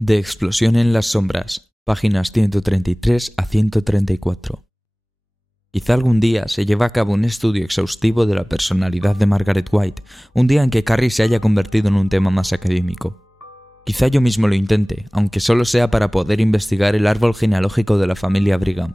De Explosión en las Sombras, páginas 133 a 134. Quizá algún día se lleve a cabo un estudio exhaustivo de la personalidad de Margaret White, un día en que Carrie se haya convertido en un tema más académico. Quizá yo mismo lo intente, aunque solo sea para poder investigar el árbol genealógico de la familia Brigham.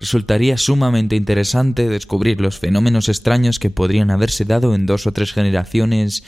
Resultaría sumamente interesante descubrir los fenómenos extraños que podrían haberse dado en dos o tres generaciones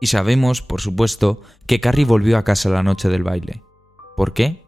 y sabemos, por supuesto, que Carrie volvió a casa la noche del baile. ¿Por qué?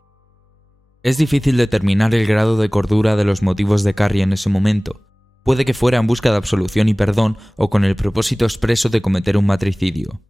Es difícil determinar el grado de cordura de los motivos de Carrie en ese momento. Puede que fuera en busca de absolución y perdón o con el propósito expreso de cometer un matricidio.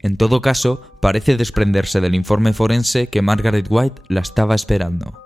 En todo caso, parece desprenderse del informe forense que Margaret White la estaba esperando.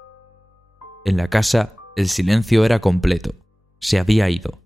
En la casa, el silencio era completo. Se había ido.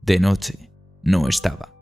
De noche, no estaba.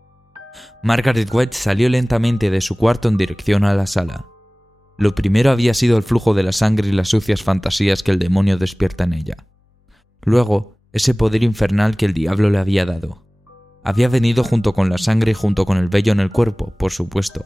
Margaret White salió lentamente de su cuarto en dirección a la sala. Lo primero había sido el flujo de la sangre y las sucias fantasías que el demonio despierta en ella. Luego, ese poder infernal que el diablo le había dado. Había venido junto con la sangre y junto con el vello en el cuerpo, por supuesto.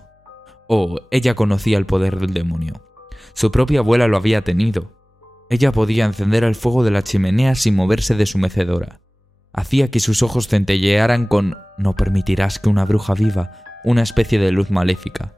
Oh, ella conocía el poder del demonio. Su propia abuela lo había tenido. Ella podía encender el fuego de la chimenea sin moverse de su mecedora hacía que sus ojos centellearan con no permitirás que una bruja viva, una especie de luz maléfica.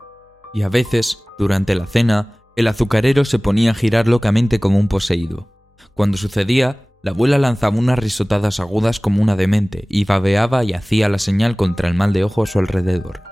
Y a veces, durante la cena, el azucarero se ponía a girar locamente como un poseído. Cuando sucedía, la abuela lanzaba unas risotadas agudas como una demente y babeaba y hacía la señal contra el mal de ojo a su alrededor.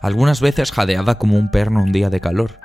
Algunas veces jadeaba como un perno un día de calor,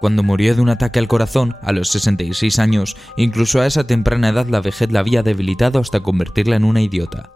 cuando murió de un ataque al corazón, a los 66 años, incluso a esa temprana edad la vejez la había debilitado hasta convertirla en una idiota.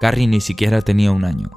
Carrie ni siquiera tenía un año.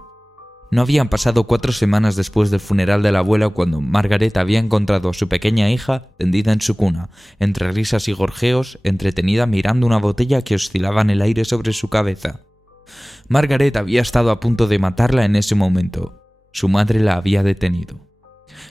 No habían pasado cuatro semanas después del funeral de la abuela cuando Margaret había encontrado a su pequeña hija tendida en su cuna, entre risas y gorjeos, entretenida mirando una botella que oscilaba en el aire sobre su cabeza. Margaret había estado a punto de matarla en ese momento. Su madre la había detenido.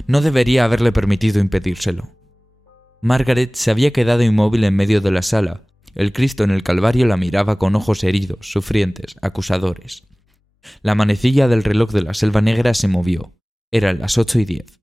No debería haberle permitido impedírselo. Margaret se había quedado inmóvil en medio de la sala. El Cristo en el Calvario la miraba con ojos heridos, sufrientes, acusadores. La manecilla del reloj de la selva negra se movió. Eran las ocho y diez.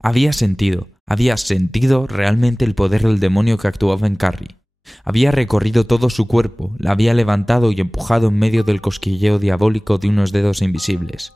Había sentido, había sentido realmente el poder del demonio que actuaba en Carrie. Había recorrido todo su cuerpo, la había levantado y empujado en medio del cosquilleo diabólico de unos dedos invisibles.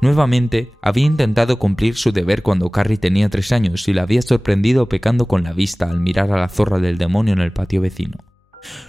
Nuevamente, había intentado cumplir su deber cuando Carrie tenía tres años y la había sorprendido pecando con la vista al mirar a la zorra del demonio en el patio vecino.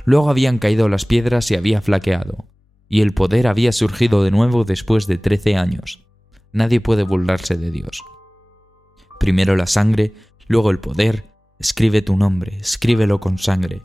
Luego habían caído las piedras y había flaqueado, y el poder había surgido de nuevo después de trece años. Nadie puede burlarse de Dios. Primero la sangre, luego el poder. Escribe tu nombre, escríbelo con sangre.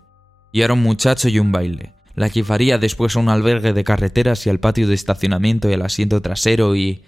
Y era un muchacho y un baile la llevaría después a un albergue de carreteras y al patio de estacionamiento y al asiento trasero y...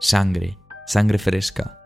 sangre, sangre fresca.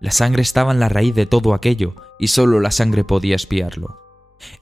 La sangre estaba en la raíz de todo aquello, y solo la sangre podía espiarlo.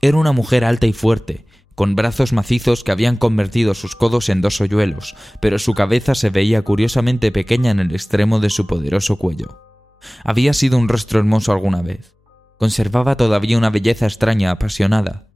Era una mujer alta y fuerte, con brazos macizos que habían convertido sus codos en dos hoyuelos, pero su cabeza se veía curiosamente pequeña en el extremo de su poderoso cuello. Había sido un rostro hermoso alguna vez. Conservaba todavía una belleza extraña, apasionada,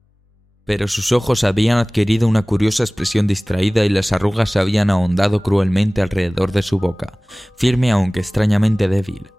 pero sus ojos habían adquirido una curiosa expresión distraída y las arrugas se habían ahondado cruelmente alrededor de su boca, firme aunque extrañamente débil.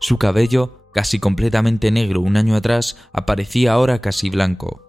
Su cabello, casi completamente negro un año atrás, aparecía ahora casi blanco.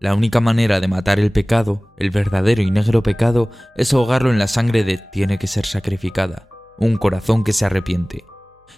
La única manera de matar el pecado, el verdadero y negro pecado, es ahogarlo en la sangre de tiene que ser sacrificada, un corazón que se arrepiente.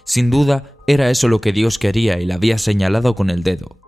Sin duda, era eso lo que Dios quería y la había señalado con el dedo.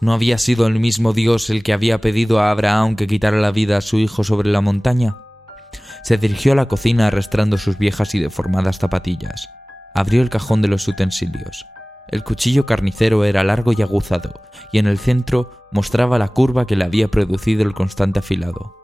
¿No había sido el mismo Dios el que había pedido a Abraham que quitara la vida a su hijo sobre la montaña? Se dirigió a la cocina arrastrando sus viejas y deformadas zapatillas. Abrió el cajón de los utensilios. El cuchillo carnicero era largo y aguzado, y en el centro mostraba la curva que le había producido el constante afilado.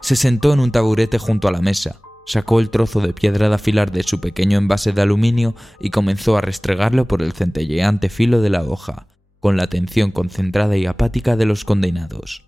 Se sentó en un taburete junto a la mesa, sacó el trozo de piedra de afilar de su pequeño envase de aluminio y comenzó a restregarlo por el centelleante filo de la hoja, con la atención concentrada y apática de los condenados.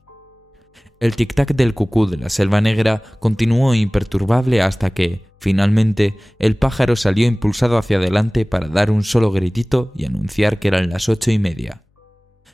El tic-tac del cucú de la selva negra continuó imperturbable hasta que, finalmente, el pájaro salió impulsado hacia adelante para dar un solo gritito y anunciar que eran las ocho y media.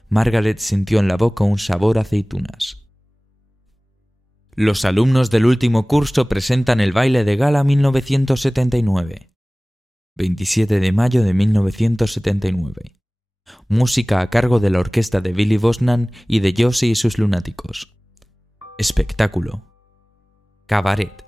Margaret sintió en la boca un sabor a aceitunas. Los alumnos del último curso presentan el baile de gala 1979. 27 de mayo de 1979. Música a cargo de la orquesta de Billy Bosnan y de Josie y sus lunáticos. Espectáculo. Cabaret.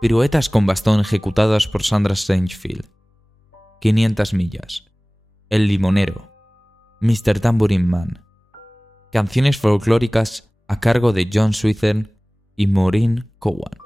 Piruetas con bastón ejecutadas por Sandra Stangefield. 500 millas. El limonero. Mr. Tambourine Man. Canciones folclóricas a cargo de John Swithern y Maureen Cowan.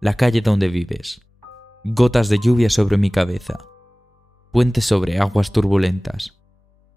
La calle donde vives. Gotas de lluvia sobre mi cabeza. Puente sobre aguas turbulentas.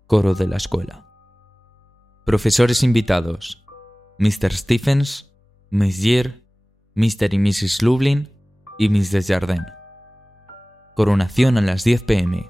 Coro de la escuela. Profesores invitados. Mr. Stephens, Miss Year, Mr. y Mrs. Lublin y Miss Desjardins. Coronación a las 10 pm.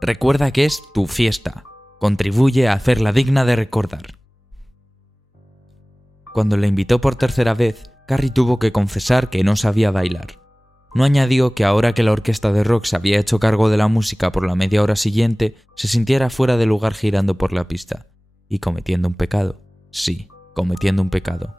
Recuerda que es tu fiesta. Contribuye a hacerla digna de recordar. Cuando le invitó por tercera vez, Carrie tuvo que confesar que no sabía bailar. No añadió que ahora que la orquesta de rock se había hecho cargo de la música por la media hora siguiente, se sintiera fuera de lugar girando por la pista. Y cometiendo un pecado. Sí, cometiendo un pecado.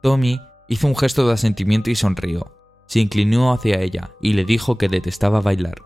Tommy hizo un gesto de asentimiento y sonrió. Se inclinó hacia ella y le dijo que detestaba bailar.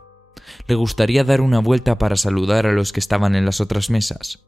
Le gustaría dar una vuelta para saludar a los que estaban en las otras mesas,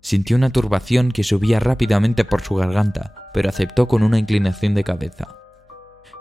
Sintió una turbación que subía rápidamente por su garganta, pero aceptó con una inclinación de cabeza.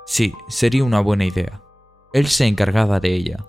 Sí, sería una buena idea. Él se encargaba de ella.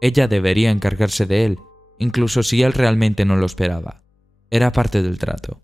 Ella debería encargarse de él, incluso si él realmente no lo esperaba. Era parte del trato.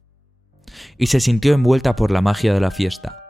Y se sintió envuelta por la magia de la fiesta.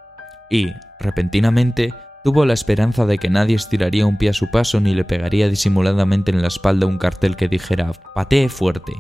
Y, repentinamente, tuvo la esperanza de que nadie estiraría un pie a su paso ni le pegaría disimuladamente en la espalda un cartel que dijera patee fuerte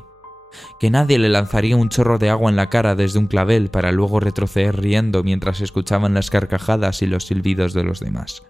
que nadie le lanzaría un chorro de agua en la cara desde un clavel para luego retroceder riendo mientras escuchaban las carcajadas y los silbidos de los demás.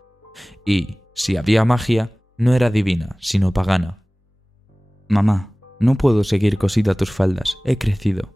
Y, si había magia, no era divina, sino pagana. Mamá, no puedo seguir cosida tus faldas, he crecido.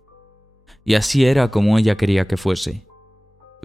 Y así era como ella quería que fuese.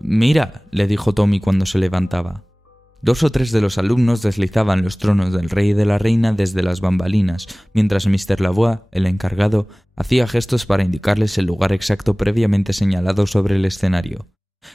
Mira, le dijo Tommy cuando se levantaba. Dos o tres de los alumnos deslizaban los tronos del rey y de la reina desde las bambalinas, mientras Mr. Lavoie, el encargado, hacía gestos para indicarles el lugar exacto previamente señalado sobre el escenario.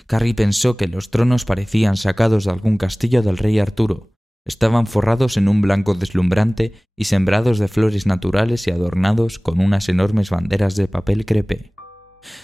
Carrie pensó que los tronos parecían sacados de algún castillo del rey Arturo. Estaban forrados en un blanco deslumbrante y sembrados de flores naturales y adornados con unas enormes banderas de papel crepé.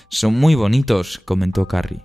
Son muy bonitos, comentó Carrie.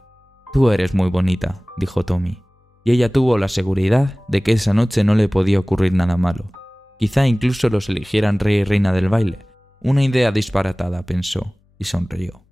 Tú eres muy bonita, dijo Tommy y ella tuvo la seguridad de que esa noche no le podía ocurrir nada malo. Quizá incluso los eligieran rey y reina del baile. Una idea disparatada, pensó, y sonrió.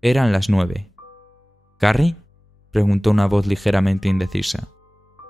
Eran las nueve. ¿Carrie? preguntó una voz ligeramente indecisa.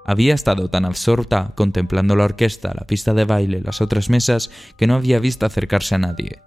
Había estado tan absorta contemplando la orquesta, la pista de baile, las otras mesas, que no había visto acercarse a nadie.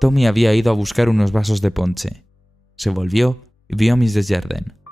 Tommy había ido a buscar unos vasos de ponche. Se volvió y vio a Miss Desjardins.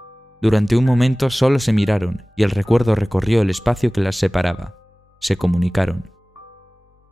Durante un momento solo se miraron y el recuerdo recorrió el espacio que las separaba. Se comunicaron.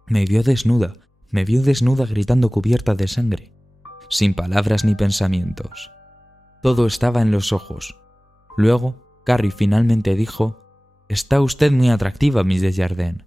Me vio desnuda, me vio desnuda gritando cubierta de sangre, sin palabras ni pensamientos. Todo estaba en los ojos. Luego, Carrie finalmente dijo, Está usted muy atractiva, Miss Desjardins.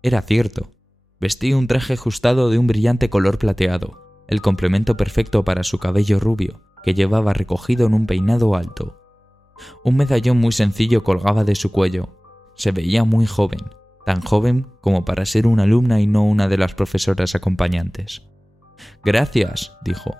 Era cierto. Vestía un traje ajustado de un brillante color plateado, el complemento perfecto para su cabello rubio, que llevaba recogido en un peinado alto. Un medallón muy sencillo colgaba de su cuello. Se veía muy joven, tan joven como para ser una alumna y no una de las profesoras acompañantes. Gracias, dijo.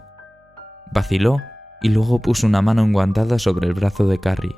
Vaciló y luego puso una mano enguantada sobre el brazo de Carrie.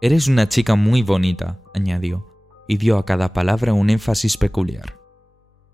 Eres una chica muy bonita, añadió, y dio a cada palabra un énfasis peculiar.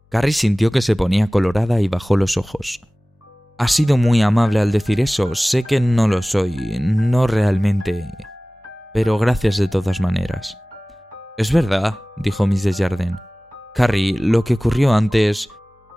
Carrie sintió que se ponía colorada y bajó los ojos. Ha sido muy amable al decir eso, sé que no lo soy, no realmente. Pero gracias de todas maneras. Es verdad, dijo Miss Desjardins. Carrie, lo que ocurrió antes...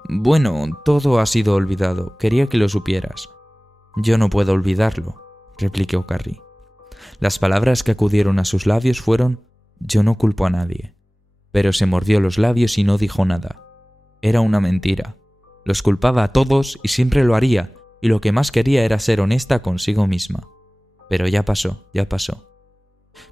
Bueno, todo ha sido olvidado, quería que lo supieras. Yo no puedo olvidarlo, replicó Carrie. Las palabras que acudieron a sus labios fueron Yo no culpo a nadie. Pero se mordió los labios y no dijo nada. Era una mentira. Los culpaba a todos y siempre lo haría, y lo que más quería era ser honesta consigo misma. Pero ya pasó, ya pasó.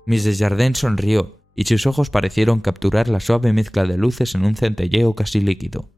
Miss Desjardins sonrió, y sus ojos parecieron capturar la suave mezcla de luces en un centelleo casi líquido.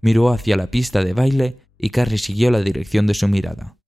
Miró hacia la pista de baile y Carrie siguió la dirección de su mirada.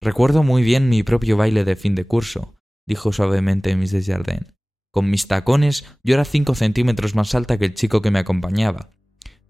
Recuerdo muy bien mi propio baile de fin de curso, dijo suavemente Miss Desjardins. Con mis tacones yo era cinco centímetros más alta que el chico que me acompañaba,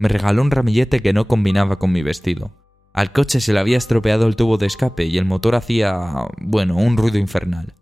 Me regaló un ramillete que no combinaba con mi vestido. Al coche se le había estropeado el tubo de escape y el motor hacía, bueno, un ruido infernal.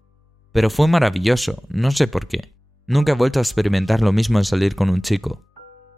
Pero fue maravilloso, no sé por qué. Nunca he vuelto a experimentar lo mismo en salir con un chico.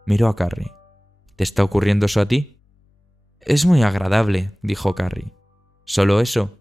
Miró a Carrie. ¿Te está ocurriendo eso a ti? Es muy agradable, dijo Carrie. ¿Solo eso?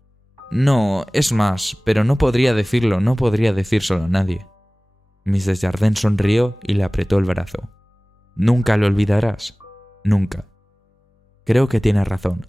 No, es más, pero no podría decirlo, no podría decírselo a nadie. Miss Desjardins sonrió y le apretó el brazo. Nunca lo olvidarás. Nunca. Creo que tienes razón.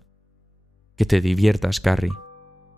Que te diviertas, Carrie.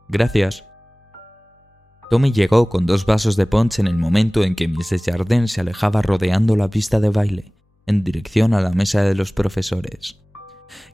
Gracias. Tommy llegó con dos vasos de punch en el momento en que Miss Desjardins se alejaba rodeando la pista de baile, en dirección a la mesa de los profesores.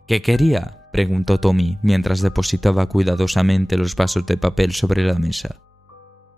¿Qué quería? preguntó Tommy mientras depositaba cuidadosamente los vasos de papel sobre la mesa.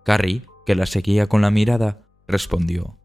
Carrie, que la seguía con la mirada, respondió.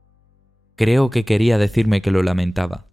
Creo que quería decirme que lo lamentaba.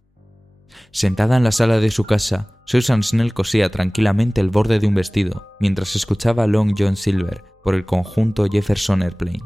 Sentada en la sala de su casa, Susan Snell cosía tranquilamente el borde de un vestido mientras escuchaba Long John Silver por el conjunto Jefferson Airplane.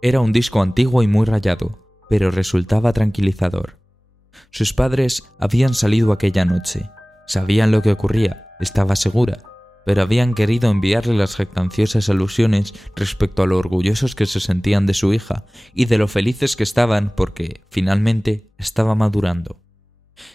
Era un disco antiguo y muy rayado, pero resultaba tranquilizador. Sus padres habían salido aquella noche, sabían lo que ocurría, estaba segura, pero habían querido enviarle las jactanciosas alusiones respecto a lo orgullosos que se sentían de su hija y de lo felices que estaban porque, finalmente, estaba madurando.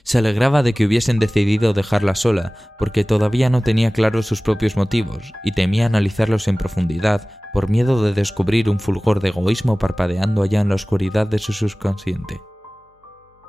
Se alegraba de que hubiesen decidido dejarla sola, porque todavía no tenía claros sus propios motivos y temía analizarlos en profundidad por miedo de descubrir un fulgor de egoísmo parpadeando allá en la oscuridad de su subconsciente.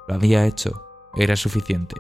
Lo había hecho, era suficiente.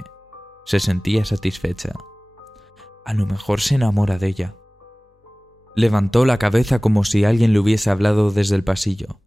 Se sentía satisfecha. A lo mejor se enamora de ella. Levantó la cabeza como si alguien le hubiese hablado desde el pasillo.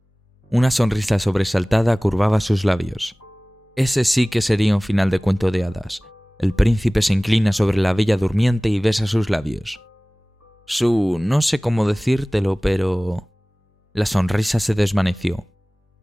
Una sonrisa sobresaltada curvaba sus labios. Ese sí que sería un final de cuento de hadas. El príncipe se inclina sobre la bella durmiente y besa sus labios. Su... no sé cómo decírtelo, pero... La sonrisa se desvaneció.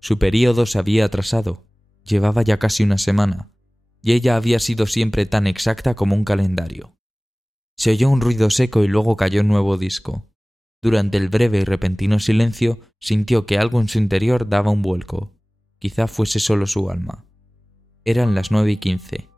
Su período se había atrasado. Llevaba ya casi una semana, y ella había sido siempre tan exacta como un calendario. Se oyó un ruido seco y luego cayó un nuevo disco. Durante el breve y repentino silencio sintió que algo en su interior daba un vuelco. Quizá fuese solo su alma. Eran las nueve y quince.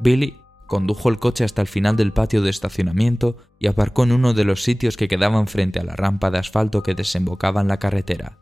Billy condujo el coche hasta el final del patio de estacionamiento y aparcó en uno de los sitios que quedaban frente a la rampa de asfalto que desembocaba en la carretera.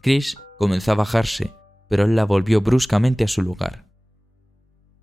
Chris comenzó a bajarse, pero él la volvió bruscamente a su lugar.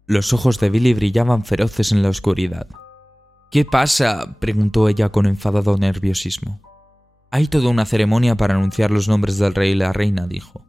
Los ojos de Billy brillaban feroces en la oscuridad. ¿Qué pasa? preguntó ella con enfadado nerviosismo. Hay toda una ceremonia para anunciar los nombres del rey y la reina, dijo.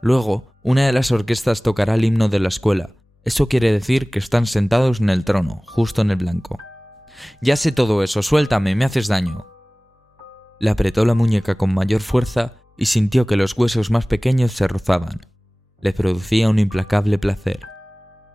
Luego, una de las orquestas tocará el himno de la escuela. Eso quiere decir que están sentados en el trono, justo en el blanco. Ya sé todo eso, suéltame, me haces daño. Le apretó la muñeca con mayor fuerza y sintió que los huesos más pequeños se rozaban. Le producía un implacable placer.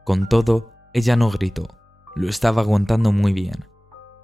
Con todo, ella no gritó. Lo estaba aguantando muy bien.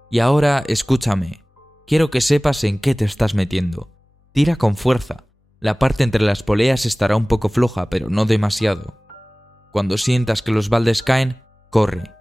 Y ahora escúchame. Quiero que sepas en qué te estás metiendo. Tira con fuerza. La parte entre las poleas estará un poco floja, pero no demasiado. Cuando sientas que los baldes caen, corre.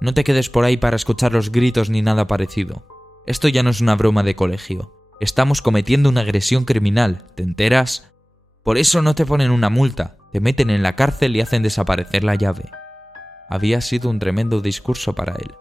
No te quedes por ahí para escuchar los gritos ni nada parecido. Esto ya no es una broma de colegio. Estamos cometiendo una agresión criminal, ¿te enteras? Por eso no te ponen una multa, te meten en la cárcel y hacen desaparecer la llave. Había sido un tremendo discurso para él.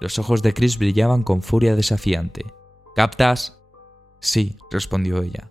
Los ojos de Chris brillaban con furia desafiante. ¿Captas? Sí, respondió ella.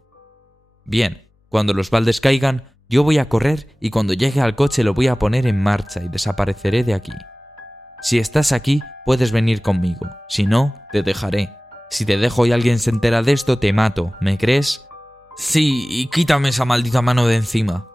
Bien, cuando los baldes caigan, yo voy a correr y cuando llegue al coche lo voy a poner en marcha y desapareceré de aquí. Si estás aquí, puedes venir conmigo. Si no, te dejaré. Si te dejo y alguien se entera de esto, te mato. ¿Me crees? Sí, y quítame esa maldita mano de encima.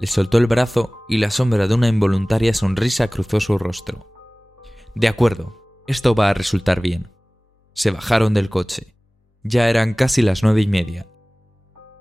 Le soltó el brazo y la sombra de una involuntaria sonrisa cruzó su rostro. De acuerdo, esto va a resultar bien. Se bajaron del coche. Ya eran casi las nueve y media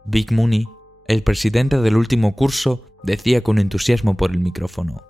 Big Mooney, el presidente del último curso, decía con entusiasmo por el micrófono.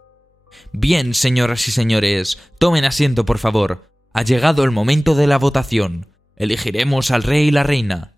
Bien, señoras y señores, tomen asiento, por favor. Ha llegado el momento de la votación. Elegiremos al rey y la reina.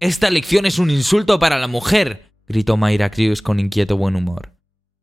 Esta elección es un insulto para la mujer, gritó Mayra Crews con inquieto buen humor.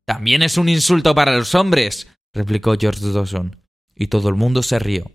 También es un insulto para los hombres, replicó George Dawson, y todo el mundo se rió.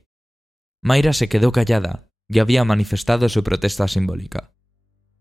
Mayra se quedó callada y había manifestado su protesta simbólica.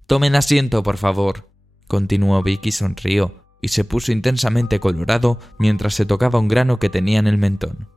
Tomen asiento, por favor, continuó Vicky sonrió, y se puso intensamente colorado mientras se tocaba un grano que tenía en el mentón.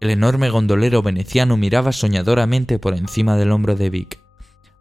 El enorme gondolero veneciano miraba soñadoramente por encima del hombro de Vic.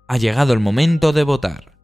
Ha llegado el momento de votar.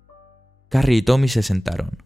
Carrie y Tommy se sentaron.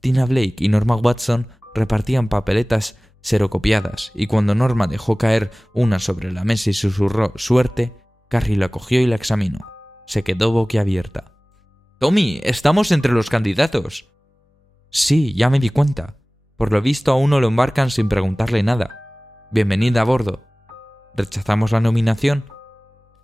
Tina Blake y Norma Watson repartían papeletas serocopiadas, y cuando Norma dejó caer una sobre la mesa y susurró suerte, Carrie la cogió y la examinó. Se quedó boquiabierta. Tommy, estamos entre los candidatos. Sí, ya me di cuenta. Por lo visto a uno lo embarcan sin preguntarle nada. Bienvenida a bordo. ¿Rechazamos la nominación?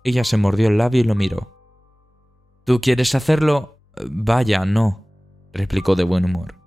Ella se mordió el labio y lo miró. ¿Tú quieres hacerlo? Vaya, no, replicó de buen humor.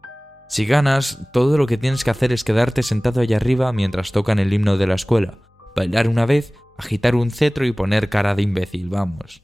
Si ganas, todo lo que tienes que hacer es quedarte sentado allá arriba mientras tocan el himno de la escuela, bailar una vez, agitar un cetro y poner cara de imbécil, vamos.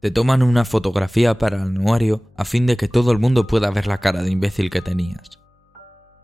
Te toman una fotografía para el anuario a fin de que todo el mundo pueda ver la cara de imbécil que tenías.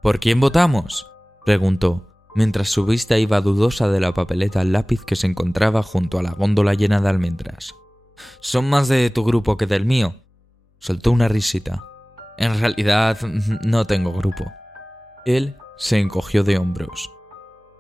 ¿Por quién votamos? preguntó, mientras su vista iba dudosa de la papeleta al lápiz que se encontraba junto a la góndola llena de almendras. Son más de tu grupo que del mío. Soltó una risita. En realidad no tengo grupo. Él se encogió de hombros.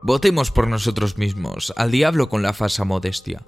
Votemos por nosotros mismos, al diablo con la falsa modestia.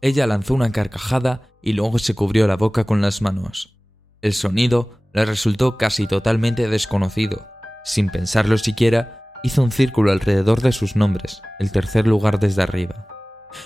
Ella lanzó una carcajada y luego se cubrió la boca con las manos. El sonido le resultó casi totalmente desconocido. Sin pensarlo siquiera, hizo un círculo alrededor de sus nombres, el tercer lugar desde arriba.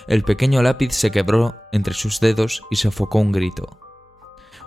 El pequeño lápiz se quebró entre sus dedos y sofocó un grito.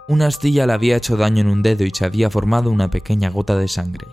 Una astilla le había hecho daño en un dedo y se había formado una pequeña gota de sangre.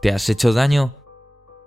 ¿Te has hecho daño?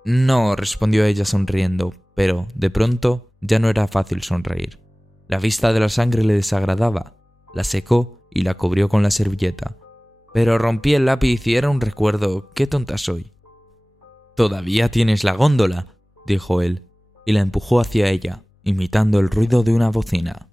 No, respondió ella sonriendo, pero, de pronto, ya no era fácil sonreír. La vista de la sangre le desagradaba. La secó y la cubrió con la servilleta. Pero rompí el lápiz y era un recuerdo. ¡Qué tonta soy! Todavía tienes la góndola, dijo él, y la empujó hacia ella, imitando el ruido de una bocina.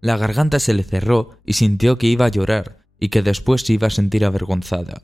La garganta se le cerró y sintió que iba a llorar y que después se iba a sentir avergonzada.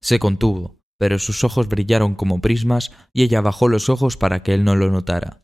Se contuvo, pero sus ojos brillaron como prismas y ella bajó los ojos para que él no lo notara.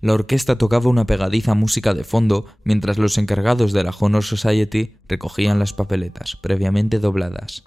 La orquesta tocaba una pegadiza música de fondo mientras los encargados de la Honor Society recogían las papeletas, previamente dobladas.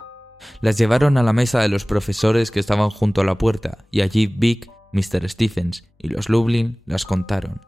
Las llevaron a la mesa de los profesores que estaban junto a la puerta, y allí Vic, Mr. Stephens y los Lublin las contaron.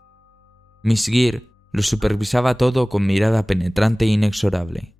Miss Gear lo supervisaba todo con mirada penetrante e inexorable.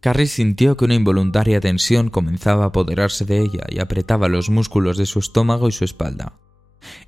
Carrie sintió que una involuntaria tensión comenzaba a apoderarse de ella y apretaba los músculos de su estómago y su espalda.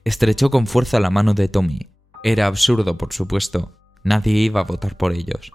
Estrechó con fuerza la mano de Tommy. Era absurdo, por supuesto. Nadie iba a votar por ellos.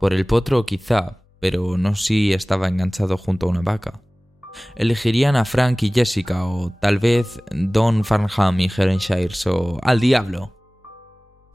Por el potro quizá, pero no si estaba enganchado junto a una vaca. Elegirían a Frank y Jessica, o tal vez Don Farnham y Herenshires, o al diablo.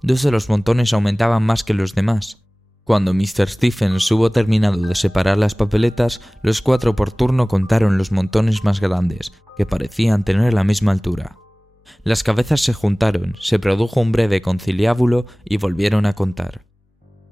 Dos de los montones aumentaban más que los demás. Cuando Mr. Stephens hubo terminado de separar las papeletas, los cuatro por turno contaron los montones más grandes, que parecían tener la misma altura. Las cabezas se juntaron, se produjo un breve conciliábulo y volvieron a contar.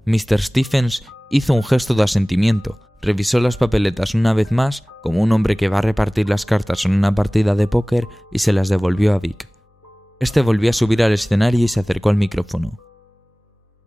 Mr. Stephens hizo un gesto de asentimiento, revisó las papeletas una vez más, como un hombre que va a repartir las cartas en una partida de póker, y se las devolvió a Vic. Este volvió a subir al escenario y se acercó al micrófono.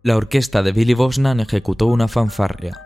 La orquesta de Billy Bosnan ejecutó una fanfarria.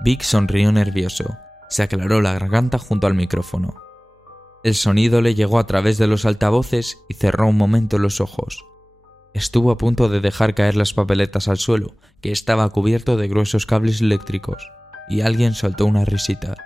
Vic sonrió nervioso. Se aclaró la garganta junto al micrófono. El sonido le llegó a través de los altavoces y cerró un momento los ojos. Estuvo a punto de dejar caer las papeletas al suelo, que estaba cubierto de gruesos cables eléctricos, y alguien soltó una risita.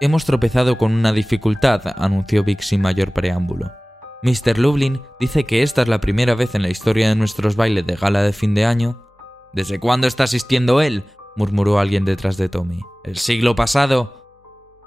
Hemos tropezado con una dificultad, anunció Vic sin mayor preámbulo. Mr. Lublin dice que esta es la primera vez en la historia de nuestros bailes de gala de fin de año. ¿Desde cuándo está asistiendo él? murmuró alguien detrás de Tommy. ¿El siglo pasado?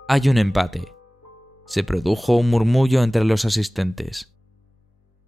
Hay un empate, se produjo un murmullo entre los asistentes.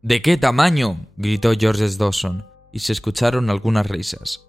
¿De qué tamaño? gritó George Dawson, y se escucharon algunas risas.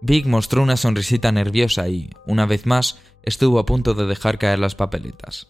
Big mostró una sonrisita nerviosa y, una vez más, estuvo a punto de dejar caer las papeletas.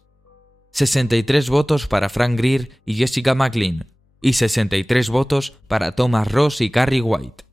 63 votos para Frank Greer y Jessica McLean, y 63 votos para Thomas Ross y Carrie White.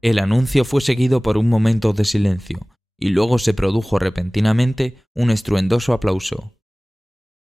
El anuncio fue seguido por un momento de silencio, y luego se produjo repentinamente un estruendoso aplauso.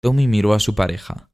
Tommy miró a su pareja.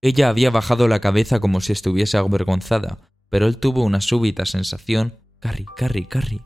Ella había bajado la cabeza como si estuviese avergonzada, pero él tuvo una súbita sensación, Carrie, Carrie, Carrie,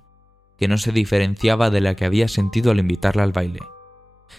que no se diferenciaba de la que había sentido al invitarla al baile.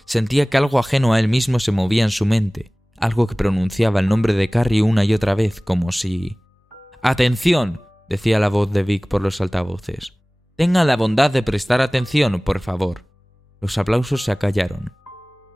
Sentía que algo ajeno a él mismo se movía en su mente, algo que pronunciaba el nombre de Carrie una y otra vez, como si... ¡Atención! decía la voz de Vic por los altavoces. Tenga la bondad de prestar atención, por favor. Los aplausos se acallaron.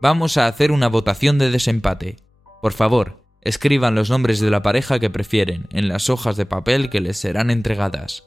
Vamos a hacer una votación de desempate. Por favor, escriban los nombres de la pareja que prefieren en las hojas de papel que les serán entregadas.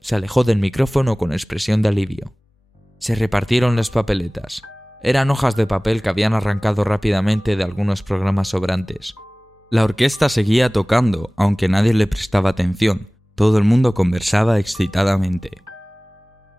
Se alejó del micrófono con expresión de alivio. Se repartieron las papeletas. Eran hojas de papel que habían arrancado rápidamente de algunos programas sobrantes. La orquesta seguía tocando, aunque nadie le prestaba atención. Todo el mundo conversaba excitadamente.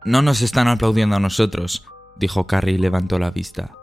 No nos están aplaudiendo a nosotros, dijo Carrie y levantó la vista.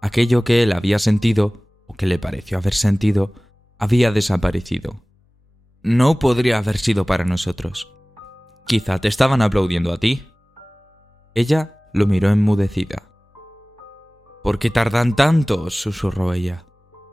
Aquello que él había sentido, o que le pareció haber sentido, había desaparecido. No podría haber sido para nosotros. Quizá te estaban aplaudiendo a ti. Ella lo miró enmudecida. ¿Por qué tardan tanto? susurró ella.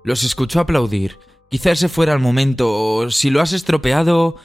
Los escuchó aplaudir. Quizá ese fuera el momento. Si lo has estropeado.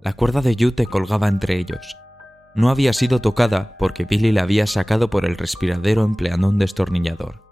La cuerda de Yute colgaba entre ellos. No había sido tocada porque Billy la había sacado por el respiradero empleando un destornillador.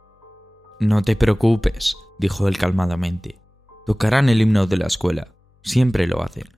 No te preocupes, dijo él calmadamente. Tocarán el himno de la escuela. Siempre lo hacen.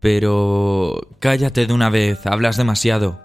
Pero... Cállate de una vez, hablas demasiado.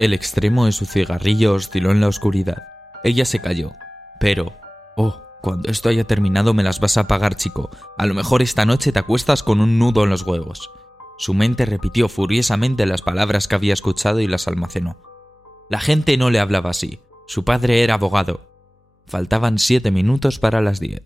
El extremo de su cigarrillo osciló en la oscuridad. Ella se calló. Pero... Oh, cuando esto haya terminado me las vas a pagar, chico. A lo mejor esta noche te acuestas con un nudo en los huevos. Su mente repitió furiosamente las palabras que había escuchado y las almacenó. La gente no le hablaba así. Su padre era abogado. Faltaban siete minutos para las diez.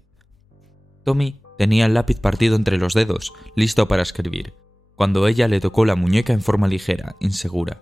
Tommy tenía el lápiz partido entre los dedos, listo para escribir, cuando ella le tocó la muñeca en forma ligera, insegura.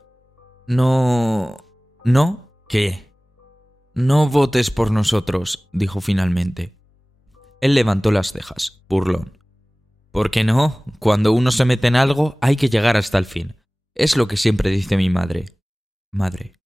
No... ¿No? ¿Qué? No votes por nosotros, dijo finalmente. Él levantó las cejas, burlón. ¿Por qué no? Cuando uno se mete en algo, hay que llegar hasta el fin. Es lo que siempre dice mi madre. Madre.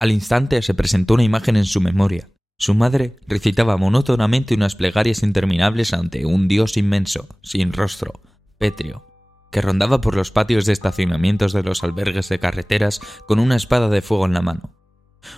Al instante se presentó una imagen en su memoria. Su madre recitaba monótonamente unas plegarias interminables ante un dios inmenso, sin rostro, pétreo, que rondaba por los patios de estacionamientos de los albergues de carreteras con una espada de fuego en la mano.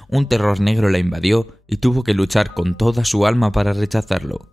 Un terror negro la invadió y tuvo que luchar con toda su alma para rechazarlo.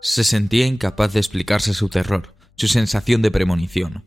Se sentía incapaz de explicarse su terror, su sensación de premonición.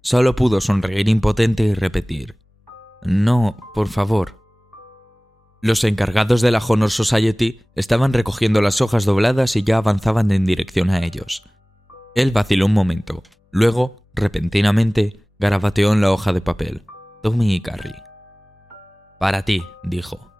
Solo pudo sonreír impotente y repetir No, por favor, los encargados de la Honor Society estaban recogiendo las hojas dobladas y ya avanzaban en dirección a ellos. Él vaciló un momento. Luego, repentinamente, garabateó en la hoja de papel. Tommy y Carrie. Para ti, dijo.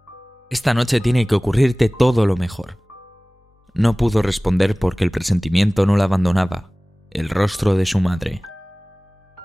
Esta noche tiene que ocurrirte todo lo mejor. No pudo responder porque el presentimiento no la abandonaba. El rostro de su madre.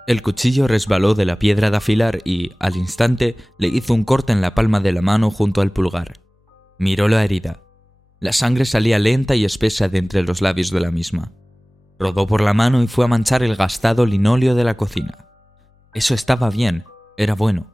El cuchillo resbaló de la piedra de afilar y, al instante, le hizo un corte en la palma de la mano junto al pulgar. Miró la herida. La sangre salía lenta y espesa de entre los labios de la misma. Rodó por la mano y fue a manchar el gastado linóleo de la cocina. Eso estaba bien, era bueno.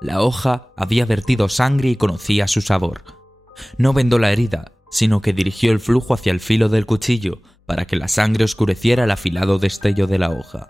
La hoja había vertido sangre y conocía su sabor. No vendó la herida, sino que dirigió el flujo hacia el filo del cuchillo para que la sangre oscureciera el afilado destello de la hoja.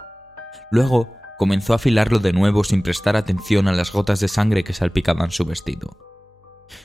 Luego comenzó a afilarlo de nuevo sin prestar atención a las gotas de sangre que salpicaban su vestido.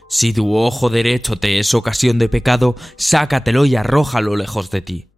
Si tu ojo derecho te es ocasión de pecado, sácatelo y arrójalo lejos de ti.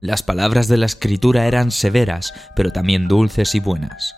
Las palabras de la escritura eran severas, pero también dulces y buenas.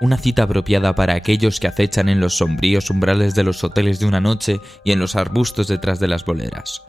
Una cita apropiada para aquellos que acechan en los sombríos umbrales de los hoteles de una noche y en los arbustos detrás de las boleras.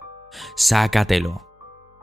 Sácatelo.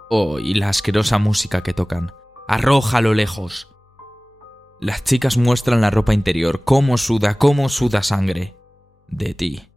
Oh, y la asquerosa música que tocan. Arrójalo lejos. Las chicas muestran la ropa interior, cómo suda, cómo suda sangre. De ti.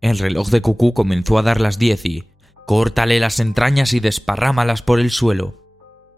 El reloj de Cucú comenzó a dar las diez y... Córtale las entrañas y desparrámalas por el suelo.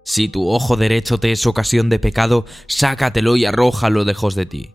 Si tu ojo derecho te es ocasión de pecado, sácatelo y arrójalo lejos de ti.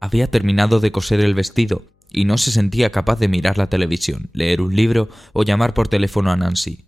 Había terminado de coser el vestido y no se sentía capaz de mirar la televisión, leer un libro o llamar por teléfono a Nancy.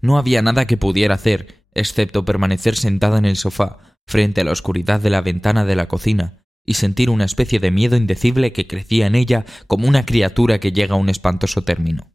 No había nada que pudiera hacer, excepto permanecer sentada en el sofá, frente a la oscuridad de la ventana de la cocina y sentir una especie de miedo indecible que crecía en ella como una criatura que llega a un espantoso término.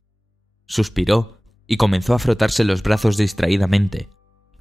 Suspiró y comenzó a frotarse los brazos distraídamente.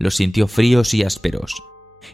Los sintió fríos y ásperos.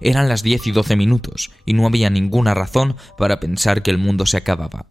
Eran las diez y doce minutos y no había ninguna razón para pensar que el mundo se acababa.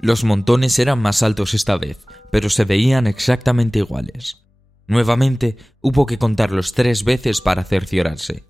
Los montones eran más altos esta vez, pero se veían exactamente iguales. Nuevamente hubo que contarlos tres veces para cerciorarse.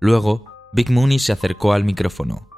Luego, Big Mooney se acercó al micrófono.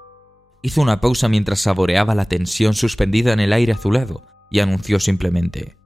Hizo una pausa mientras saboreaba la tensión suspendida en el aire azulado y anunció simplemente: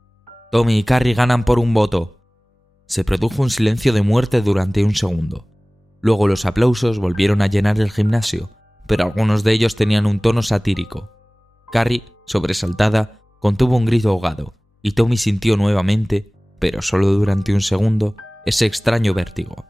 Tommy y Carrie ganan por un voto. Se produjo un silencio de muerte durante un segundo. Luego los aplausos volvieron a llenar el gimnasio, pero algunos de ellos tenían un tono satírico. Carrie, sobresaltada, contuvo un grito ahogado, y Tommy sintió nuevamente, pero solo durante un segundo, ese extraño vértigo.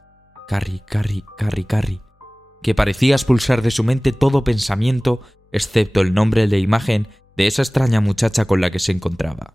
Carrie, Carrie, Carrie, Carrie, que parecía expulsar de su mente todo pensamiento excepto el nombre de imagen de esa extraña muchacha con la que se encontraba.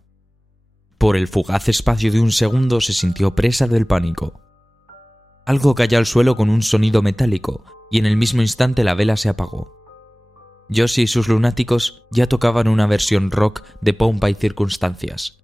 Por el fugaz espacio de un segundo se sintió presa del pánico. Algo cayó al suelo con un sonido metálico, y en el mismo instante la vela se apagó. Josie y sus lunáticos ya tocaban una versión rock de Pompa y Circunstancias.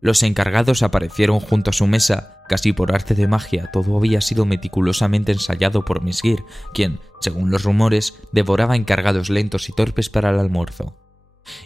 Los encargados aparecieron junto a su mesa, casi por arte de magia, todo había sido meticulosamente ensayado por Miss Gear, quien, según los rumores, devoraba encargados lentos y torpes para el almuerzo.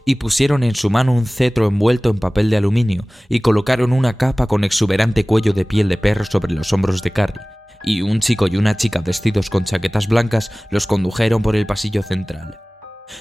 Y pusieron en su mano un cetro envuelto en papel de aluminio y colocaron una capa con exuberante cuello de piel de perro sobre los hombros de Carrie, y un chico y una chica vestidos con chaquetas blancas los condujeron por el pasillo central.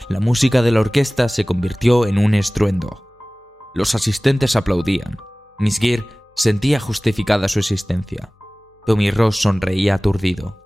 La música de la orquesta se convirtió en un estruendo. Los asistentes aplaudían. Miss Gear sentía justificada su existencia. Tommy Ross sonreía aturdido.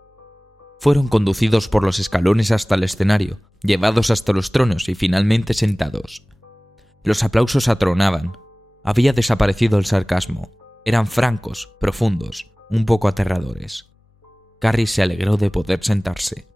Fueron conducidos por los escalones hasta el escenario, llevados hasta los tronos y finalmente sentados. Los aplausos atronaban. Había desaparecido el sarcasmo. Eran francos, profundos, un poco aterradores. Carrie se alegró de poder sentarse.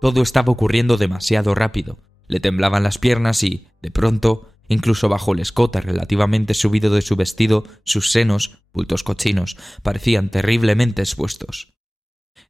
Todo estaba ocurriendo demasiado rápido. Le temblaban las piernas y, de pronto, incluso bajo el escote relativamente subido de su vestido, sus senos, bultos cochinos, parecían terriblemente expuestos.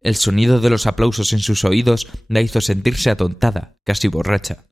El sonido de los aplausos en sus oídos la hizo sentirse atontada, casi borracha.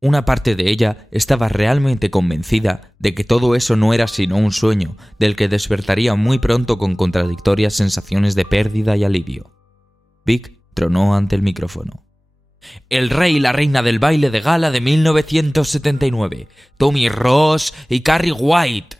Una parte de ella estaba realmente convencida de que todo eso no era sino un sueño, del que despertaría muy pronto con contradictorias sensaciones de pérdida y alivio. Vic tronó ante el micrófono. El rey y la reina del baile de gala de 1979, Tommy Ross y Carrie White.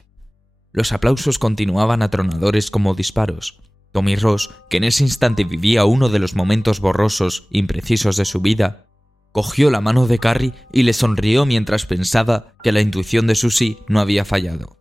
Los aplausos continuaban atronadores como disparos. Tommy Ross, que en ese instante vivía uno de los momentos borrosos, imprecisos de su vida, cogió la mano de Carrie y le sonrió mientras pensaba que la intuición de Susie no había fallado.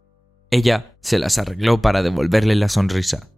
Ella se las arregló para devolverle la sonrisa.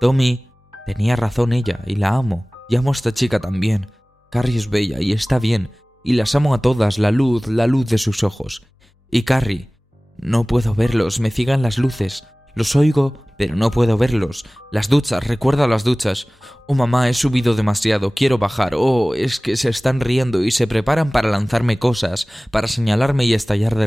Tommy tenía razón ella y la amo. Y amo a esta chica también. Carrie es bella y está bien, y las amo a todas, la luz, la luz de sus ojos. Y Carrie, no puedo verlos, me ciegan las luces. Los oigo, pero no puedo verlos. Las duchas, recuerda las duchas. Oh mamá, he subido demasiado, quiero bajar. Oh, es que se están riendo y se preparan para lanzarme cosas, para señalarme y estallar de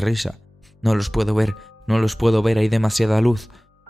risa. No los puedo ver, no los puedo ver, hay demasiada luz.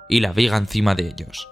Y la viga encima de ellos.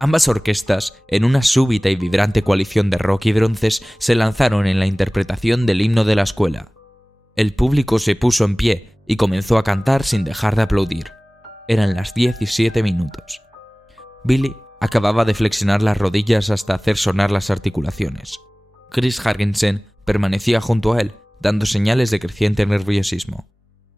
Ambas orquestas, en una súbita y vibrante coalición de rock y bronces, se lanzaron en la interpretación del himno de la escuela. El público se puso en pie y comenzó a cantar sin dejar de aplaudir. Eran las 17 minutos. Billy acababa de flexionar las rodillas hasta hacer sonar las articulaciones. Chris Hargensen permanecía junto a él, dando señales de creciente nerviosismo.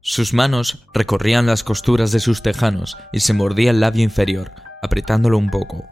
Sus manos recorrían las costuras de sus tejanos y se mordía el labio inferior, apretándolo un poco.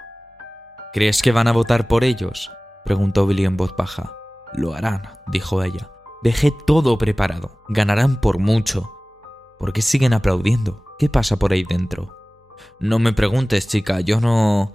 ¿Crees que van a votar por ellos? preguntó Billy en voz baja. Lo harán, dijo ella. Dejé todo preparado. Ganarán por mucho. ¿Por qué siguen aplaudiendo? ¿Qué pasa por ahí dentro? No me preguntes, chica, yo no...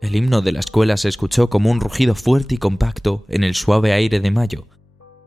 El himno de la escuela se escuchó como un rugido fuerte y compacto en el suave aire de mayo,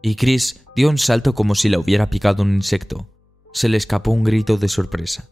y Chris dio un salto como si la hubiera picado un insecto. Se le escapó un grito de sorpresa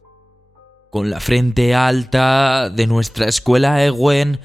con la frente alta de nuestra escuela Ewen.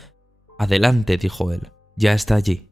Adelante, dijo él, ya está allí.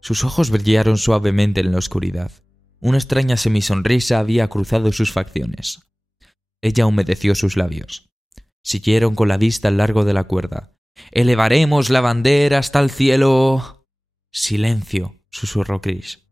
Sus ojos brillaron suavemente en la oscuridad. Una extraña semisonrisa había cruzado sus facciones. Ella humedeció sus labios. Siguieron con la vista al largo de la cuerda. Elevaremos la bandera hasta el cielo. Silencio, susurró Chris.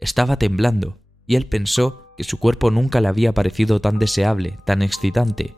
Estaba temblando, y él pensó que su cuerpo nunca le había parecido tan deseable, tan excitante.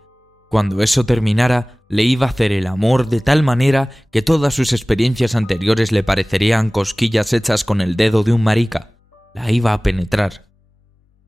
Cuando eso terminara, le iba a hacer el amor de tal manera que todas sus experiencias anteriores le parecerían cosquillas hechas con el dedo de un marica. La iba a penetrar.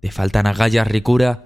¿Te faltan agallas, Ricura?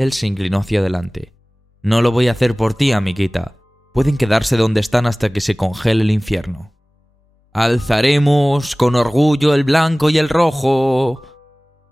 Él se inclinó hacia adelante. No lo voy a hacer por ti, amiguita. Pueden quedarse donde están hasta que se congele el infierno. Alzaremos con orgullo el blanco y el rojo.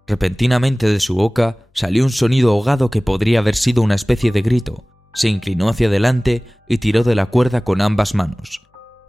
Repentinamente de su boca salió un sonido ahogado que podría haber sido una especie de grito. Se inclinó hacia adelante y tiró de la cuerda con ambas manos.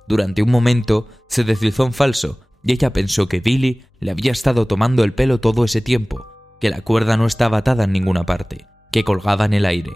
Durante un momento se deslizó en falso y ella pensó que Billy le había estado tomando el pelo todo ese tiempo, que la cuerda no estaba atada en ninguna parte, que colgaba en el aire.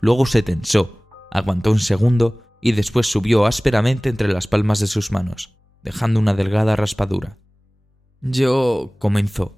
Luego se tensó, aguantó un segundo y después subió ásperamente entre las palmas de sus manos, dejando una delgada raspadura. Yo comenzó.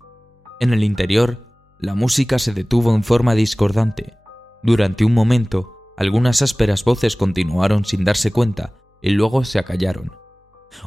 En el interior, la música se detuvo en forma discordante. Durante un momento, algunas ásperas voces continuaron sin darse cuenta y luego se acallaron.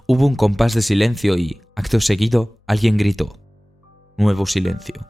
Hubo un compás de silencio y, acto seguido, alguien gritó. Nuevo silencio.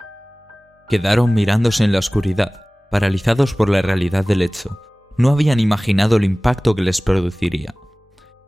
Quedaron mirándose en la oscuridad, paralizados por la realidad del hecho. No habían imaginado el impacto que les produciría.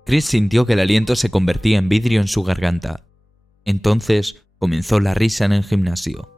Chris sintió que el aliento se convertía en vidrio en su garganta. Entonces comenzó la risa en el gimnasio.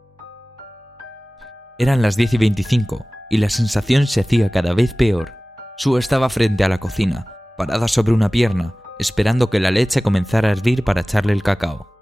Eran las 10 y 25 y la sensación se hacía cada vez peor. Sue estaba frente a la cocina, parada sobre una pierna, esperando que la leche comenzara a hervir para echarle el cacao.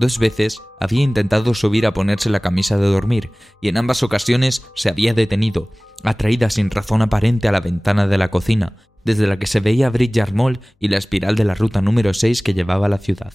Dos veces había intentado subir a ponerse la camisa de dormir, y en ambas ocasiones se había detenido, atraída sin razón aparente a la ventana de la cocina, desde la que se veía Bridger Mall y la espiral de la ruta número 6 que llevaba a la ciudad.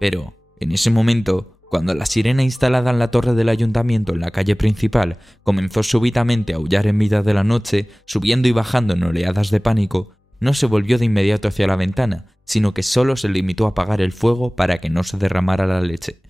Pero, en ese momento, cuando la sirena instalada en la torre del ayuntamiento en la calle principal comenzó súbitamente a aullar en mitad de la noche, subiendo y bajando en oleadas de pánico, no se volvió de inmediato hacia la ventana, sino que solo se limitó a apagar el fuego para que no se derramara la leche.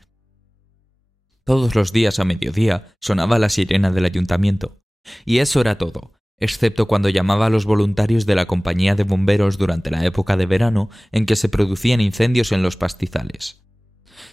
Todos los días a mediodía sonaba la sirena del ayuntamiento, y eso era todo, excepto cuando llamaba a los voluntarios de la compañía de bomberos durante la época de verano en que se producían incendios en los pastizales.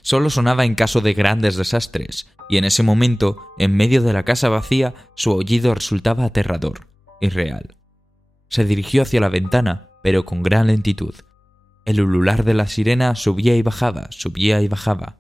Solo sonaba en caso de grandes desastres, y en ese momento, en medio de la casa vacía, su aullido resultaba aterrador, irreal. Se dirigió hacia la ventana, pero con gran lentitud. El ulular de la sirena subía y bajaba, subía y bajaba.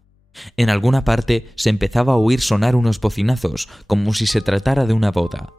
En alguna parte se empezaba a oír sonar unos bocinazos, como si se tratara de una boda.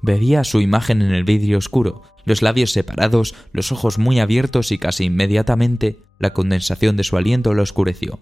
Veía su imagen en el vidrio oscuro, los labios separados, los ojos muy abiertos y casi inmediatamente la condensación de su aliento lo oscureció.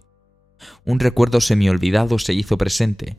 Un recuerdo semiolvidado se hizo presente.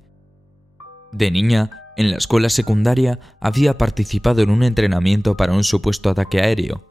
De niña, en la escuela secundaria había participado en un entrenamiento para un supuesto ataque aéreo.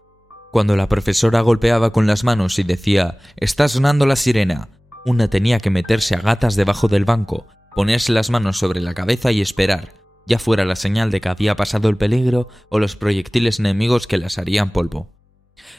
Cuando la profesora golpeaba con las manos y decía Está sonando la sirena, una tenía que meterse a gatas debajo del banco, ponerse las manos sobre la cabeza y esperar, ya fuera la señal de que había pasado el peligro o los proyectiles enemigos que las harían polvo.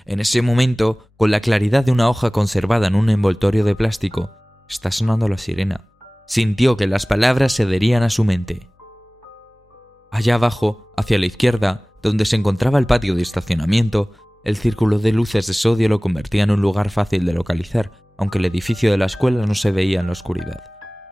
En ese momento, con la claridad de una hoja conservada en un envoltorio de plástico, está sonando la sirena. Sintió que las palabras se adherían a su mente. Allá abajo, hacia la izquierda, donde se encontraba el patio de estacionamiento, el círculo de luces de sodio lo convertía en un lugar fácil de localizar, aunque el edificio de la escuela no se veía en la oscuridad.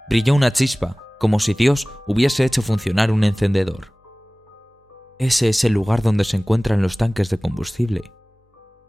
Brilló una chispa, como si Dios hubiese hecho funcionar un encendedor. Ese es el lugar donde se encuentran los tanques de combustible.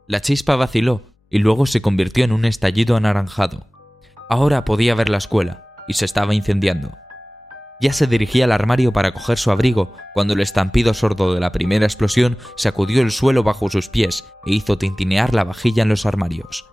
La chispa vaciló y luego se convirtió en un estallido anaranjado. Ahora podía ver la escuela, y se estaba incendiando. Ya se dirigía al armario para coger su abrigo cuando el estampido sordo de la primera explosión sacudió el suelo bajo sus pies e hizo tintinear la vajilla en los armarios.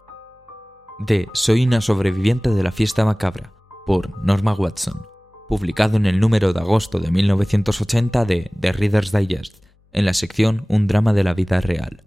De Soy una sobreviviente de la fiesta macabra, por Norma Watson, publicado en el número de agosto de 1980 de The Reader's Digest, en la sección Un drama de la vida real.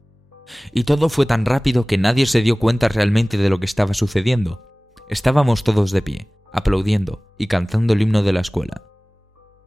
Y todo fue tan rápido que nadie se dio cuenta realmente de lo que estaba sucediendo. Estábamos todos de pie, aplaudiendo y cantando el himno de la escuela.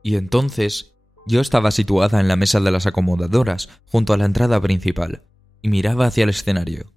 Y entonces yo estaba situada en la mesa de las acomodadoras, junto a la entrada principal, y miraba hacia el escenario.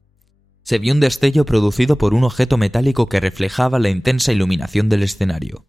Se vio un destello producido por un objeto metálico que reflejaba la intensa iluminación del escenario.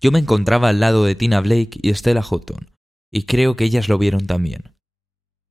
Yo me encontraba al lado de Tina Blake y Stella Houghton, y creo que ellas lo vieron también.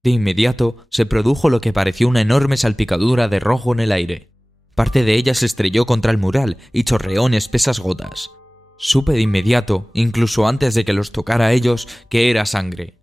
De inmediato se produjo lo que pareció una enorme salpicadura de rojo en el aire. Parte de ella se estrelló contra el mural y chorreó en espesas gotas. Supe de inmediato, incluso antes de que los tocara a ellos, que era sangre.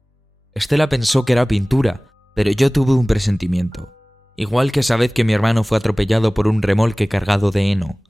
Estela pensó que era pintura, pero yo tuve un presentimiento. Igual que esa vez que mi hermano fue atropellado por un remolque cargado de heno.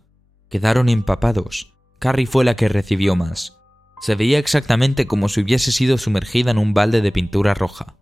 Quedaron empapados. Carrie fue la que recibió más. Se veía exactamente como si hubiese sido sumergida en un balde de pintura roja.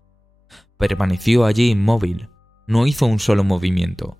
Permaneció allí inmóvil, no hizo un solo movimiento.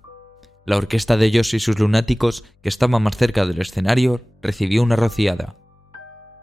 La orquesta de ellos y sus lunáticos, que estaba más cerca del escenario, recibió una rociada.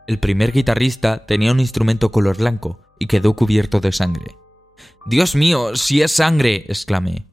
El primer guitarrista tenía un instrumento color blanco y quedó cubierto de sangre. Dios mío, si es sangre, exclamé.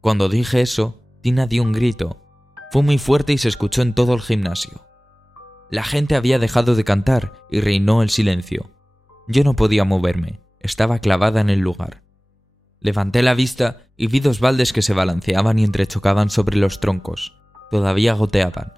Cuando dije eso, Tina dio un grito. Fue muy fuerte y se escuchó en todo el gimnasio. La gente había dejado de cantar y reinó el silencio. Yo no podía moverme, estaba clavada en el lugar. Levanté la vista y vi dos baldes que se balanceaban y entrechocaban sobre los troncos. Todavía goteaban.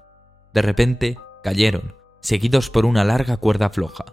De repente, cayeron, seguidos por una larga cuerda floja.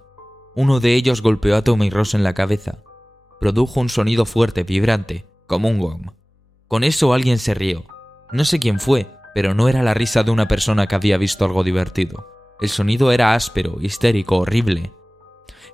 Uno de ellos golpeó a Tommy Ross en la cabeza. Produjo un sonido fuerte, vibrante, como un gong. Con eso alguien se rió. No sé quién fue, pero no era la risa de una persona que había visto algo divertido. El sonido era áspero, histérico, horrible.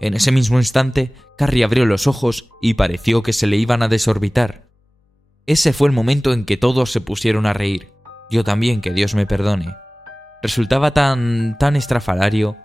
En ese mismo instante, Carrie abrió los ojos y pareció que se le iban a desorbitar. Ese fue el momento en que todos se pusieron a reír. Yo también, que Dios me perdone. Resultaba tan... tan estrafalario.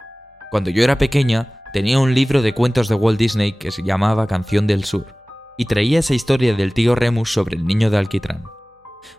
Cuando yo era pequeña, tenía un libro de cuentos de Walt Disney que se llamaba Canción del Sur, y traía esa historia del tío Remus sobre el niño de alquitrán.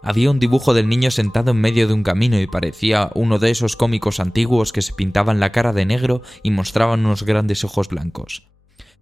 Había un dibujo del niño sentado en medio de un camino y parecía uno de esos cómicos antiguos que se pintaban la cara de negro y mostraban unos grandes ojos blancos.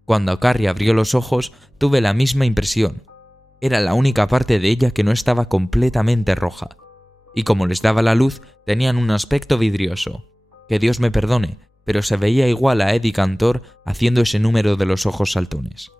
Cuando Carrie abrió los ojos, tuve la misma impresión. Era la única parte de ella que no estaba completamente roja. Y como les daba la luz, tenían un aspecto vidrioso. Que Dios me perdone, pero se veía igual a Eddie Cantor haciendo ese número de los ojos saltones.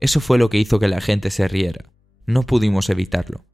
Eso fue lo que hizo que la gente se riera. No pudimos evitarlo.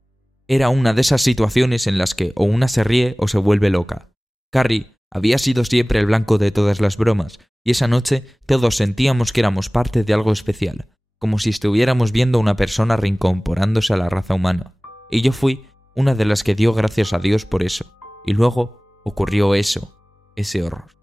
Era una de esas situaciones en las que o una se ríe o se vuelve loca. Carrie había sido siempre el blanco de todas las bromas, y esa noche todos sentíamos que éramos parte de algo especial, como si estuviéramos viendo a una persona reincorporándose a la raza humana. Y yo fui una de las que dio gracias a Dios por eso. Y luego ocurrió eso, ese horror.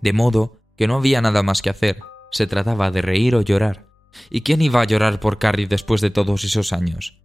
De modo que no había nada más que hacer, se trataba de reír o llorar. ¿Y quién iba a llorar por Carrie después de todos esos años?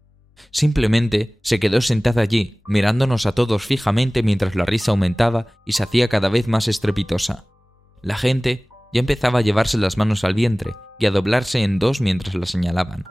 Simplemente se quedó sentada allí, mirándonos a todos fijamente mientras la risa aumentaba y se hacía cada vez más estrepitosa. La gente ya empezaba a llevarse las manos al vientre y a doblarse en dos mientras la señalaban.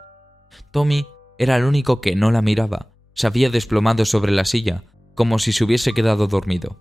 Tommy era el único que no la miraba, se había desplomado sobre la silla, como si se hubiese quedado dormido.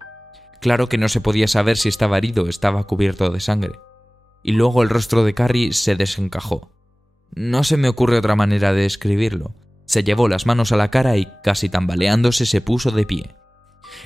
Claro que no se podía saber si estaba herido o estaba cubierto de sangre. Y luego el rostro de Carrie se desencajó. No se me ocurre otra manera de describirlo. Se llevó las manos a la cara y, casi tambaleándose, se puso de pie.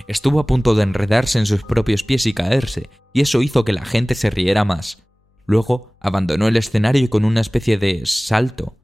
Estuvo a punto de enredarse en sus propios pies y caerse, y eso hizo que la gente se riera más. Luego abandonó el escenario con una especie de salto.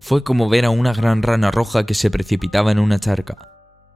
Fue como ver a una gran rana roja que se precipitaba en una charca.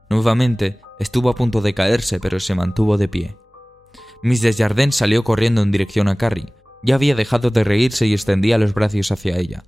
Nuevamente estuvo a punto de caerse, pero se mantuvo de pie. Miss Desjardins salió corriendo en dirección a Carrie. Ya había dejado de reírse y extendía los brazos hacia ella.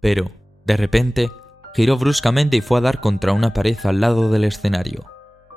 Pero, de repente, Giró bruscamente y fue a dar contra una pared al lado del escenario.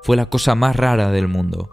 Fue la cosa más rara del mundo.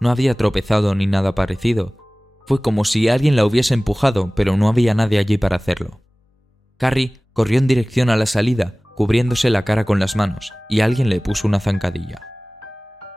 No había tropezado ni nada parecido. Fue como si alguien la hubiese empujado, pero no había nadie allí para hacerlo. Carrie corrió en dirección a la salida, cubriéndose la cara con las manos, y alguien le puso una zancadilla.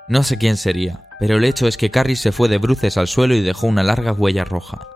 No sé quién sería, pero el hecho es que Carrie se fue de bruces al suelo y dejó una larga huella roja.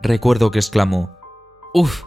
Recuerdo que exclamó, ¡Uf!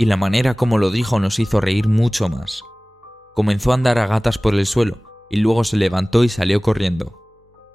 Y la manera como lo dijo nos hizo reír mucho más. Comenzó a andar a gatas por el suelo, y luego se levantó y salió corriendo.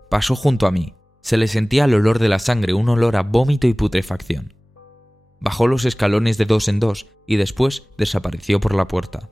Pasó junto a mí. Se le sentía el olor de la sangre, un olor a vómito y putrefacción. Bajó los escalones de dos en dos y después desapareció por la puerta.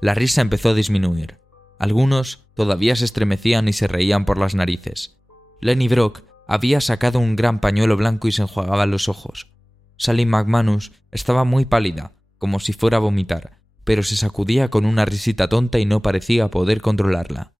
La risa empezó a disminuir. Algunos todavía se estremecían y se reían por las narices. Lenny Brock había sacado un gran pañuelo blanco y se enjuagaba los ojos. Sally McManus estaba muy pálida, como si fuera a vomitar, pero se sacudía con una risita tonta y no parecía poder controlarla.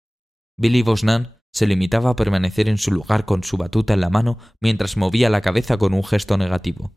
Billy Bosnan se limitaba a permanecer en su lugar con su batuta en la mano mientras movía la cabeza con un gesto negativo.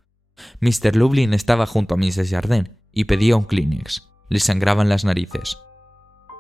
Mr. Lublin estaba junto a Mrs. Jardin y pedía un Kleenex. Le sangraban las narices.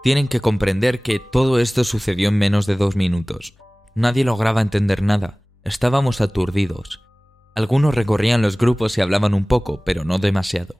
Tienen que comprender que todo esto sucedió en menos de dos minutos. Nadie lograba entender nada. Estábamos aturdidos. Algunos recorrían los grupos y hablaban un poco, pero no demasiado.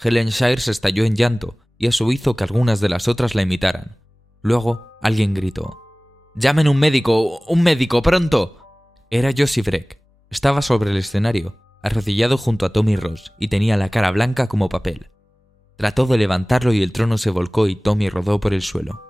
Helen Shire se estalló en llanto y eso hizo que algunas de las otras la imitaran. Luego alguien gritó: ¡Llamen un médico! ¡Un médico! ¡Pronto! Era Josie Breck. Estaba sobre el escenario, arrodillado junto a Tommy Ross, y tenía la cara blanca como papel. Trató de levantarlo y el trono se volcó y Tommy rodó por el suelo.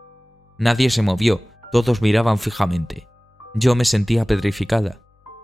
Nadie se movió, todos miraban fijamente. Yo me sentía petrificada.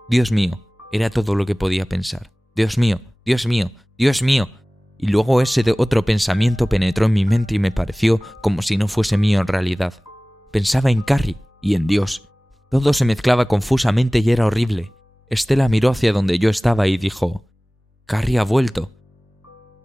Dios mío, era todo lo que podía pensar. Dios mío, Dios mío, Dios mío. Y luego ese otro pensamiento penetró en mi mente y me pareció como si no fuese mío en realidad. Pensaba en Carrie y en Dios. Todo se mezclaba confusamente y era horrible. Estela miró hacia donde yo estaba y dijo Carrie ha vuelto.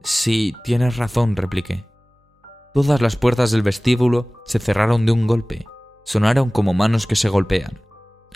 Sí, tienes razón, repliqué. Todas las puertas del vestíbulo se cerraron de un golpe. Sonaron como manos que se golpean.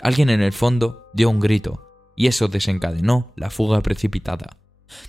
Alguien en el fondo dio un grito, y eso desencadenó la fuga precipitada.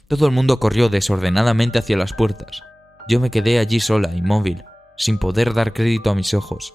Todo el mundo corrió desordenadamente hacia las puertas. Yo me quedé allí sola, inmóvil, sin poder dar crédito a mis ojos.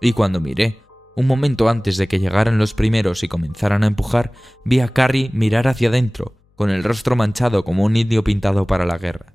Y cuando miré, un momento antes de que llegaran los primeros y comenzaran a empujar, vi a Carrie mirar hacia adentro, con el rostro manchado como un indio pintado para la guerra.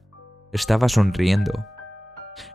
Estaba sonriendo.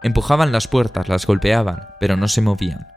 Empujaban las puertas, las golpeaban, pero no se movían.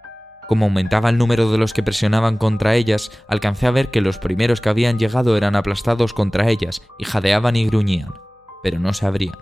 Como aumentaba el número de los que presionaban contra ellas, alcancé a ver que los primeros que habían llegado eran aplastados contra ellas y jadeaban y gruñían, pero no se abrían.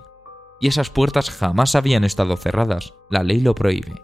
Y esas puertas jamás habían estado cerradas, la ley lo prohíbe.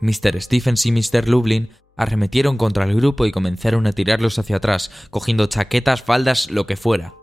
Mr. Stephens y Mr. Lublin arremetieron contra el grupo y comenzaron a tirarlos hacia atrás, cogiendo chaquetas, faldas, lo que fuera.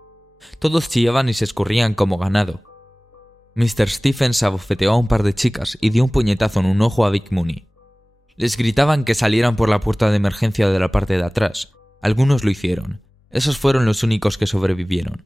Todos chillaban y se escurrían como ganado. Mr. Stephens abofeteó a un par de chicas y dio un puñetazo en un ojo a Vic Mooney. Les gritaban que salieran por la puerta de emergencia de la parte de atrás. Algunos lo hicieron. Esos fueron los únicos que sobrevivieron.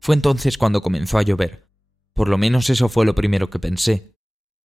Fue entonces cuando comenzó a llover. Por lo menos eso fue lo primero que pensé.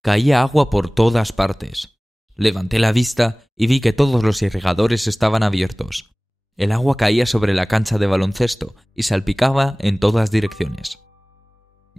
Caía agua por todas partes. Levanté la vista y vi que todos los irrigadores estaban abiertos. El agua caía sobre la cancha de baloncesto y salpicaba en todas direcciones.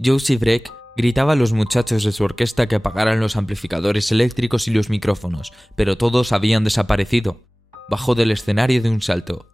Josie Breck gritaba a los muchachos de su orquesta que apagaran los amplificadores eléctricos y los micrófonos, pero todos habían desaparecido. Bajó del escenario de un salto.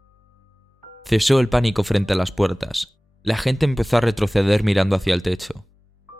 Cesó el pánico frente a las puertas. La gente empezó a retroceder mirando hacia el techo.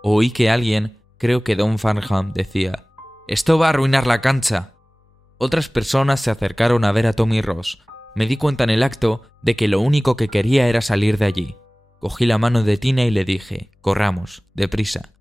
Oí que alguien, creo que Don Farnham, decía esto va a arruinar la cancha. Otras personas se acercaron a ver a Tommy Ross. Me di cuenta en el acto de que lo único que quería era salir de allí. Cogí la mano de Tina y le dije, corramos, deprisa.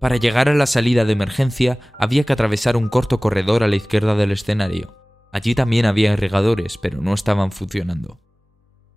Para llegar a la salida de emergencia había que atravesar un corto corredor a la izquierda del escenario. Allí también había irrigadores, pero no estaban funcionando.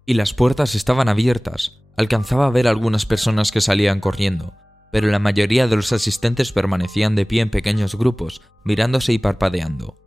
Y las puertas estaban abiertas. Alcanzaba a ver algunas personas que salían corriendo, pero la mayoría de los asistentes permanecían de pie en pequeños grupos, mirándose y parpadeando.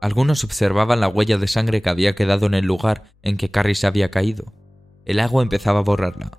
Algunos observaban la huella de sangre que había quedado en el lugar en que Carrie se había caído. El agua empezaba a borrarla.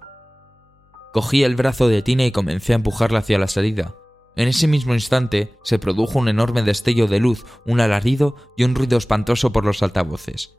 Cogí el brazo de Tina y comencé a empujarla hacia la salida. En ese mismo instante se produjo un enorme destello de luz, un alarido y un ruido espantoso por los altavoces.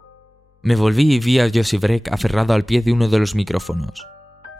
Me volví y vi a Josie Breck aferrado al pie de uno de los micrófonos.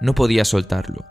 No podía soltarlo.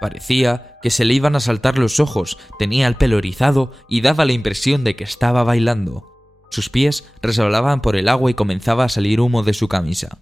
Parecía que se le iban a saltar los ojos, tenía el pelo erizado y daba la impresión de que estaba bailando. Sus pies resbalaban por el agua y comenzaba a salir humo de su camisa.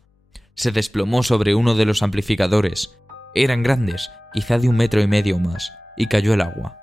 Se desplomó sobre uno de los amplificadores. Eran grandes, quizá de un metro y medio más, y cayó el agua.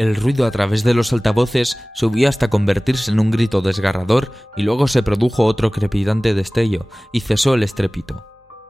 El ruido a través de los altavoces subió hasta convertirse en un grito desgarrador y luego se produjo otro crepitante destello y cesó el estrépito.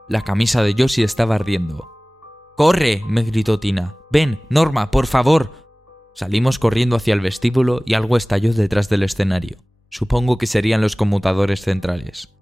La camisa de Josie estaba ardiendo. ¡Corre! me gritó Tina. Ven, Norma, por favor. Salimos corriendo hacia el vestíbulo y algo estalló detrás del escenario. Supongo que serían los conmutadores centrales.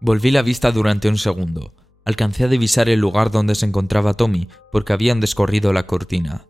Volví la vista durante un segundo. Alcancé a divisar el lugar donde se encontraba Tommy, porque habían descorrido la cortina.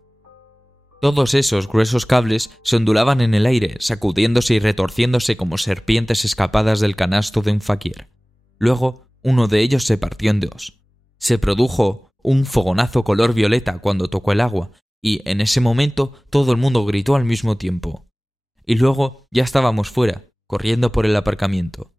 Todos esos gruesos cables se ondulaban en el aire, sacudiéndose y retorciéndose como serpientes escapadas del canasto de un fakir. Luego, uno de ellos se partió en dos. Se produjo un fogonazo color violeta cuando tocó el agua, y en ese momento todo el mundo gritó al mismo tiempo. Y luego ya estábamos fuera, corriendo por el aparcamiento.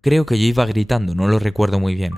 Creo que yo iba gritando, no lo recuerdo muy bien.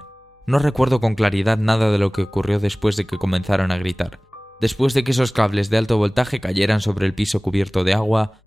No recuerdo con claridad nada de lo que ocurrió después de que comenzaron a gritar. Después de que esos cables de alto voltaje cayeran sobre el piso cubierto de agua.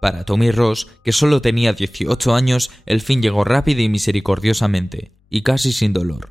Para Tommy Ross, que solo tenía 18 años, el fin llegó rápido y misericordiosamente, y casi sin dolor.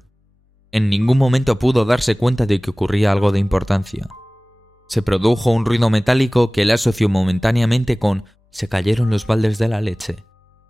En ningún momento pudo darse cuenta de que ocurría algo de importancia. Se produjo un ruido metálico que él asoció momentáneamente con se cayeron los baldes de la leche.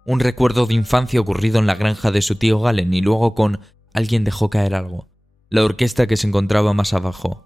Un recuerdo de infancia ocurrido en la granja de su tío Galen y luego con alguien dejó caer algo, la orquesta que se encontraba más abajo.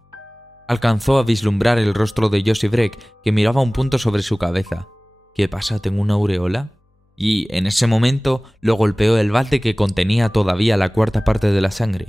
Alcanzó a vislumbrar el rostro de Josie Breck, que miraba un punto sobre su cabeza. ¿Qué pasa? ¿Tengo una aureola? Y en ese momento lo golpeó el balde que contenía todavía la cuarta parte de la sangre.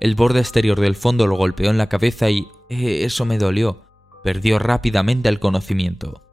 El borde exterior del fondo lo golpeó en la cabeza y... Eh, eso me dolió. Perdió rápidamente el conocimiento.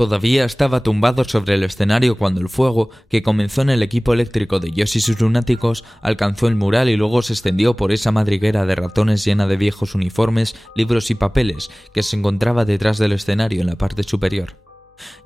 Todavía estaba tumbado sobre el escenario cuando el fuego, que comenzó en el equipo eléctrico de Yoshi y sus lunáticos, alcanzó el mural y luego se extendió por esa madriguera de ratones llena de viejos uniformes, libros y papeles que se encontraba detrás del escenario en la parte superior.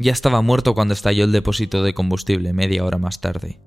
Ya estaba muerto cuando estalló el depósito de combustible media hora más tarde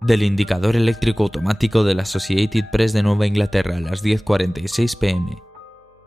del indicador eléctrico automático de la Associated Press de Nueva Inglaterra a las 10.46 pm.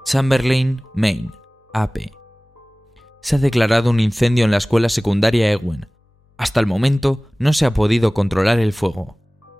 Chamberlain, Maine, AP. Se ha declarado un incendio en la escuela secundaria Ewen. Hasta el momento no se ha podido controlar el fuego.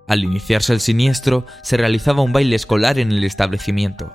Al iniciarse el siniestro, se realizaba un baile escolar en el establecimiento.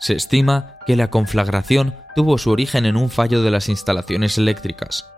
Se estima que la conflagración tuvo su origen en un fallo de las instalaciones eléctricas.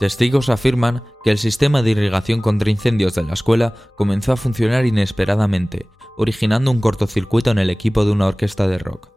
Testigos afirman que el sistema de irrigación contra incendios de la escuela comenzó a funcionar inesperadamente, originando un cortocircuito en el equipo de una orquesta de rock.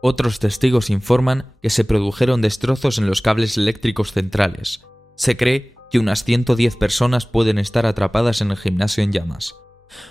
Otros testigos informan que se produjeron destrozos en los cables eléctricos centrales. Se cree que unas 110 personas pueden estar atrapadas en el gimnasio en llamas.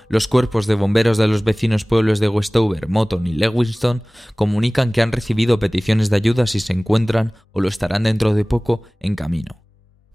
Los cuerpos de bomberos de los vecinos pueblos de Westover, Moton y Lewiston comunican que han recibido peticiones de ayuda si se encuentran o lo estarán dentro de poco en camino.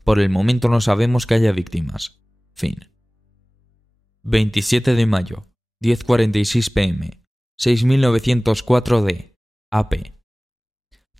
Por el momento no sabemos que haya víctimas. Fin. 27 de mayo, 10.46 pm, 6904 D, AP.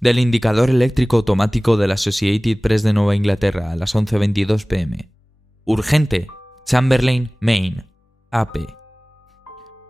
Del indicador eléctrico automático de la Associated Press de Nueva Inglaterra a las 11.22 pm. Urgente, Chamberlain, Maine, AP.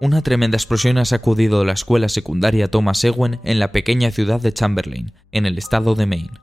Una tremenda explosión ha sacudido la escuela secundaria Thomas Ewen en la pequeña ciudad de Chamberlain, en el estado de Maine.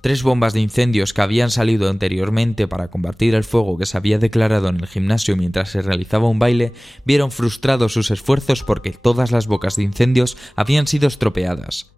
Tres bombas de incendios que habían salido anteriormente para combatir el fuego que se había declarado en el gimnasio mientras se realizaba un baile vieron frustrados sus esfuerzos porque todas las bocas de incendios habían sido estropeadas.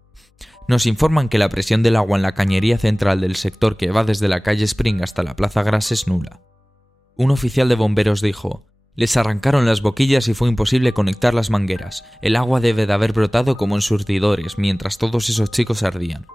Nos informan que la presión del agua en la cañería central del sector que va desde la calle Spring hasta la Plaza Gras es nula. Un oficial de bomberos dijo, les arrancaron las boquillas y fue imposible conectar las mangueras. El agua debe de haber brotado como en surtidores mientras todos esos chicos ardían.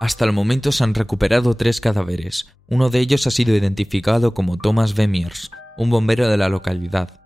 Hasta el momento se han recuperado tres cadáveres. Uno de ellos ha sido identificado como Thomas Bemiers, un bombero de la localidad.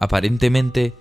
Aparentemente,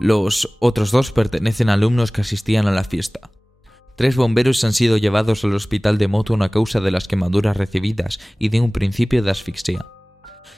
los otros dos pertenecen a alumnos que asistían a la fiesta. Tres bomberos han sido llevados al hospital de Moton a causa de las quemaduras recibidas y de un principio de asfixia.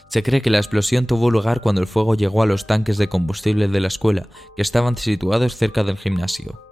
Se cree que la explosión tuvo lugar cuando el fuego llegó a los tanques de combustible de la escuela, que estaban situados cerca del gimnasio.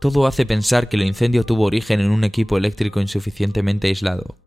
Todo hace pensar que el incendio tuvo origen en un equipo eléctrico insuficientemente aislado,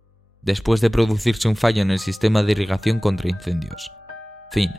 después de producirse un fallo en el sistema de irrigación contra incendios. Fin.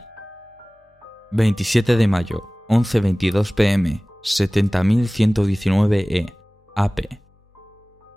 27 de mayo, 11.22 pm, 70.119 E, AP.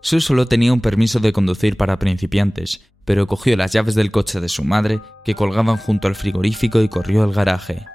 Sue solo tenía un permiso de conducir para principiantes, pero cogió las llaves del coche de su madre, que colgaban junto al frigorífico, y corrió al garaje.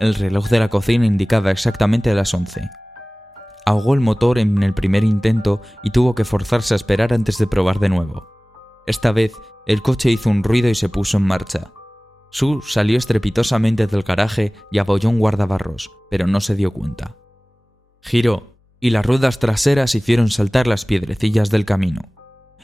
El reloj de la cocina indicaba exactamente las 11, ahogó el motor en el primer intento y tuvo que forzarse a esperar antes de probar de nuevo. Esta vez, el coche hizo un ruido y se puso en marcha. Sue salió estrepitosamente del garaje y abolló un guardabarros, pero no se dio cuenta. Giró, y las ruedas traseras hicieron saltar las piedrecillas del camino.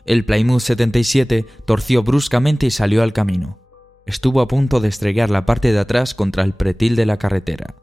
El Plymouth 77 torció bruscamente y salió al camino. Estuvo a punto de estrellar la parte de atrás contra el pretil de la carretera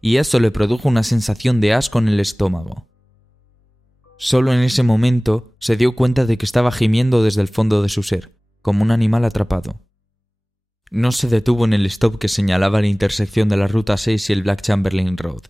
y eso le produjo una sensación de asco en el estómago. Solo en ese momento se dio cuenta de que estaba gimiendo desde el fondo de su ser, como un animal atrapado. No se detuvo en el stop que señalaba la intersección de la Ruta 6 y el Black Chamberlain Road.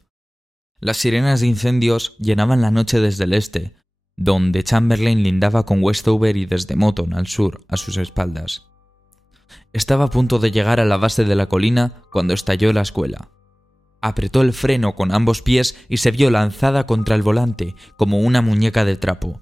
Las sirenas de incendios llenaban la noche desde el este, donde Chamberlain lindaba con Westover y desde Moton al sur, a sus espaldas. Estaba a punto de llegar a la base de la colina cuando estalló la escuela apretó el freno con ambos pies y se vio lanzada contra el volante como una muñeca de trapo.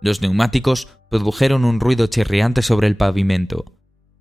Los neumáticos produjeron un ruido chirriante sobre el pavimento.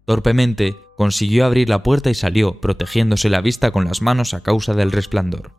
Torpemente consiguió abrir la puerta y salió, protegiéndose la vista con las manos a causa del resplandor.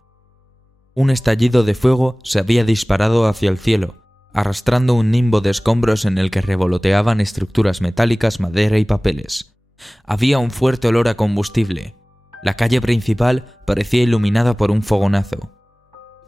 Un estallido de fuego se había disparado hacia el cielo, arrastrando un nimbo de escombros en el que revoloteaban estructuras metálicas, madera y papeles. Había un fuerte olor a combustible. La calle principal parecía iluminada por un fogonazo.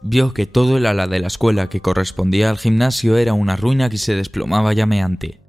Vio que todo el ala de la escuela que correspondía al gimnasio era una ruina que se desplomaba llameante.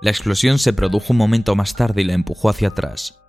La explosión se produjo un momento más tarde y la empujó hacia atrás.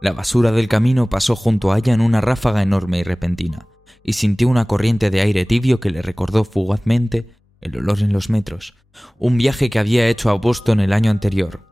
La basura del camino pasó junto a ella en una ráfaga enorme y repentina, y sintió una corriente de aire tibio que le recordó fugazmente el olor en los metros, un viaje que había hecho a Boston el año anterior.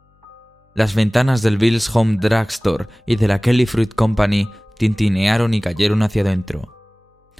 Las ventanas del Bill's Home Drugstore y de la Kelly Fruit Company tintinearon y cayeron hacia adentro.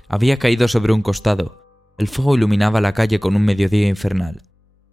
Había caído sobre un costado. El fuego iluminaba la calle con un mediodía infernal.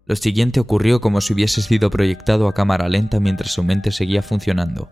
Lo siguiente ocurrió como si hubiese sido proyectado a cámara lenta mientras su mente seguía funcionando.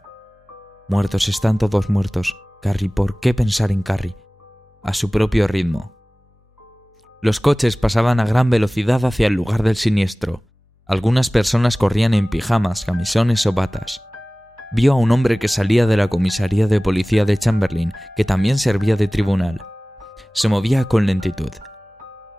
Muertos están todos muertos. Carrie, ¿por qué pensar en Carrie? A su propio ritmo. Los coches pasaban a gran velocidad hacia el lugar del siniestro. Algunas personas corrían en pijamas, camisones o batas. Vio a un hombre que salía de la comisaría de policía de Chamberlain, que también servía de tribunal. Se movía con lentitud.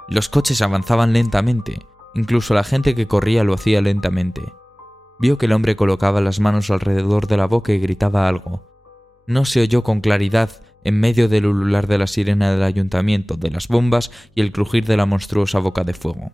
Los coches avanzaban lentamente, incluso la gente que corría lo hacía lentamente. Vio que el hombre colocaba las manos alrededor de la boca y gritaba algo. No se oyó con claridad en medio del ulular de la sirena del ayuntamiento, de las bombas y el crujir de la monstruosa boca de fuego.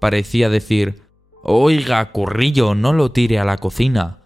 Parecía decir Oiga, currillo, no lo tire a la cocina.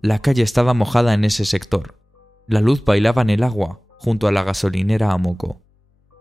La calle estaba mojada en ese sector. La luz bailaba en el agua, junto a la gasolinera a moco.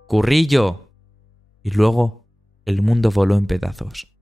¡Currillo! Y luego el mundo voló en pedazos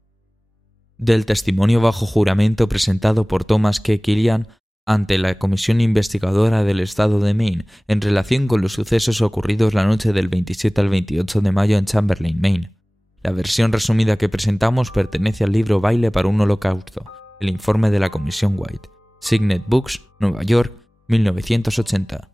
del testimonio bajo juramento presentado por Thomas K. Killian ante la Comisión Investigadora del Estado de Maine en relación con los sucesos ocurridos la noche del 27 al 28 de mayo en Chamberlain, Maine. La versión resumida que presentamos pertenece al libro Baile para un Holocausto, el informe de la Comisión White, Signet Books, Nueva York, 1980.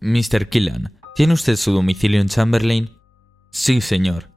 Mr. Killian, ¿tiene usted su domicilio en Chamberlain? Sí, señor.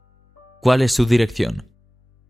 ¿Cuál es su dirección?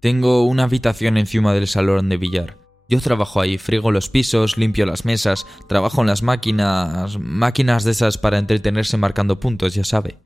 Tengo una habitación encima del salón de billar. Yo trabajo ahí, frigo los pisos, limpio las mesas, trabajo en las máquinas... máquinas de esas para entretenerse marcando puntos, ya sabe.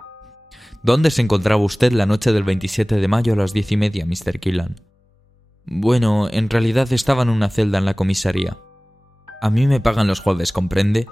¿Dónde se encontraba usted la noche del 27 de mayo a las diez y media, Mr. Killan? Bueno, en realidad estaba en una celda en la comisaría. A mí me pagan los jueves, ¿comprende?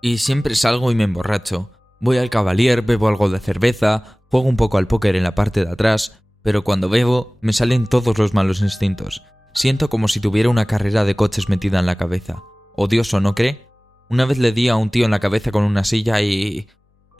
Y siempre salgo y me emborracho. Voy al Cavalier, bebo algo de cerveza, juego un poco al póker en la parte de atrás, pero cuando bebo me salen todos los malos instintos. Siento como si tuviera una carrera de coches metida en la cabeza. Odioso, ¿no cree? Una vez le di a un tío en la cabeza con una silla y...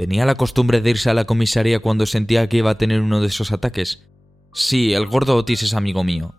¿Tenía la costumbre de irse a la comisaría cuando sentía que iba a tener uno de esos ataques? Sí, el gordo Otis es amigo mío.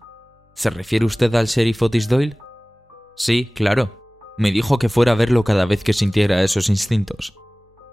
¿Se refiere usted al sheriff Otis Doyle? Sí, claro. Me dijo que fuera a verlo cada vez que sintiera esos instintos.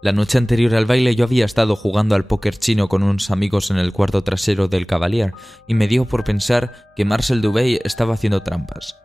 La noche anterior al baile yo había estado jugando al póker chino con unos amigos en el cuarto trasero del Cavalier y me dio por pensar que Marcel Dubey estaba haciendo trampas.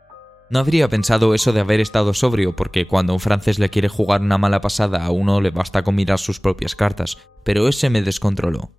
No habría pensado eso de haber estado sobrio, porque cuando un francés le quiere jugar una mala pasada a uno le basta con mirar sus propias cartas, pero ese me descontroló.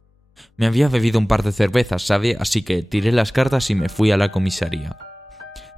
Me había bebido un par de cervezas, ¿sabe? Así que tiré las cartas y me fui a la comisaría.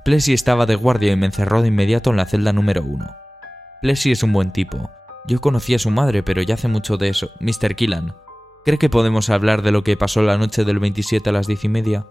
Plessy estaba de guardia y me encerró de inmediato en la celda número uno. Plessy es un buen tipo, yo conocí a su madre, pero ya hace mucho de eso. Mr. Killan, ¿cree que podemos hablar de lo que pasó la noche del 27 a las diez y media?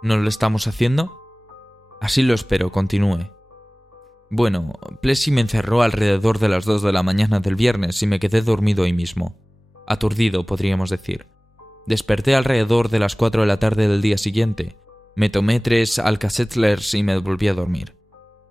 ¿No lo estamos haciendo? Así lo espero, continúe. Bueno, Plessy me encerró alrededor de las dos de la mañana del viernes y me quedé dormido ahí mismo. Aturdido, podríamos decir. Desperté alrededor de las cuatro de la tarde del día siguiente. Me tomé tres Alka-Seltzers y me volví a dormir.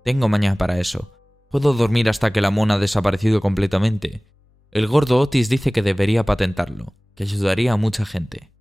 Tengo mañana para eso. Puedo dormir hasta que la mona ha desaparecido completamente. El gordo Otis dice que debería patentarlo, que ayudaría a mucha gente.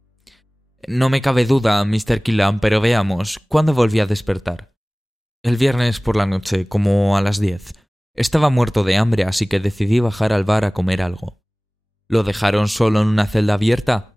No me cabe duda, Mr. Killam, pero veamos, ¿cuándo volví a despertar? El viernes por la noche, como a las diez. Estaba muerto de hambre, así que decidí bajar al bar a comer algo. ¿Lo dejaron solo en una celda abierta?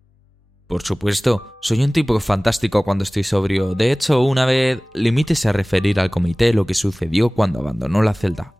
Por supuesto, soy un tipo fantástico cuando estoy sobrio. De hecho, una vez limítese a referir al comité lo que sucedió cuando abandonó la celda.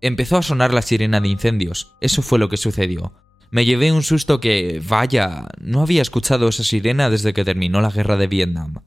Empezó a sonar la sirena de incendios. Eso fue lo que sucedió. Me llevé un susto que, vaya, no había escuchado esa sirena desde que terminó la guerra de Vietnam.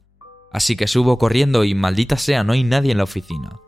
Así que subo corriendo y maldita sea, no hay nadie en la oficina.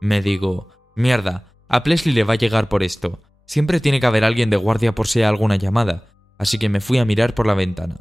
Me digo, mierda, a Pleslie le va a llegar por esto. Siempre tiene que haber alguien de guardia por si hay alguna llamada, así que me fui a mirar por la ventana.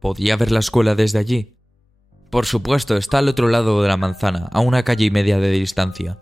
¿Podía ver la escuela desde allí? Por supuesto, está al otro lado de la manzana, a una calle y media de distancia.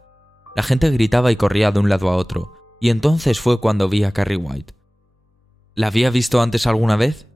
La gente gritaba y corría de un lado a otro, y entonces fue cuando vi a Carrie White. ¿La había visto antes alguna vez?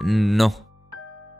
No.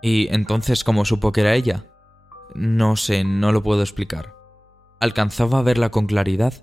¿Y entonces cómo supo que era ella? No sé, no lo puedo explicar. ¿Alcanzaba a verla con claridad?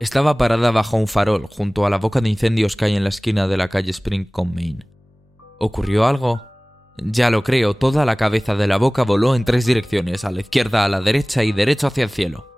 Estaba parada bajo un farol, junto a la boca de incendios que hay en la esquina de la calle Spring con. ¿Ocurrió algo? Ya lo creo, toda la cabeza de la boca voló en tres direcciones, a la izquierda, a la derecha y derecho hacia el cielo.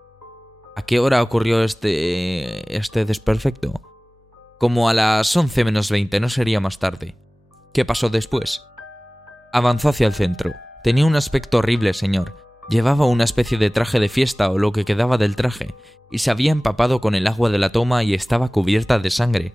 ¿A qué hora ocurrió este. este desperfecto? Como a las 11 menos 20, no sería más tarde. ¿Qué pasó después? Avanzó hacia el centro. Tenía un aspecto horrible, señor. Llevaba una especie de traje de fiesta o lo que quedaba del traje, y se había empapado con el agua de la toma y estaba cubierta de sangre.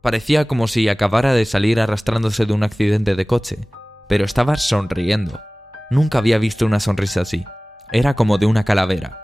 Parecía como si acabara de salir arrastrándose de un accidente de coche pero estaba sonriendo. Nunca había visto una sonrisa así. Era como de una calavera.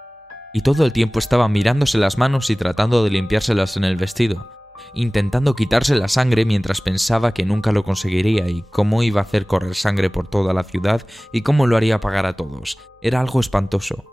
Y todo el tiempo estaba mirándose las manos y tratando de limpiárselas en el vestido, intentando quitarse la sangre mientras pensaba que nunca lo conseguiría y cómo iba a hacer correr sangre por toda la ciudad y cómo lo haría pagar a todos. Era algo espantoso.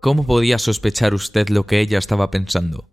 ¿Cómo podía sospechar usted lo que ella estaba pensando?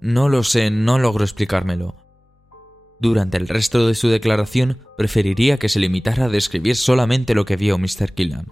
No lo sé, no logro explicármelo. Durante el resto de su declaración, preferiría que se limitara a describir solamente lo que vio Mr. Killan.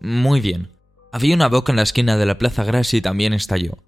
Muy bien. Había una boca en la esquina de la Plaza Grass y también estalló.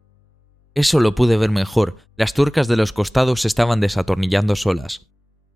Eso lo pude ver mejor, las turcas de los costados se estaban desatornillando solas.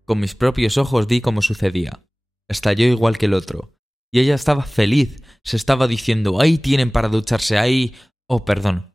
Con mis propios ojos vi cómo sucedía. Estalló igual que el otro. Y ella estaba feliz, se estaba diciendo, ahí tienen para ducharse, ahí... Oh, perdón.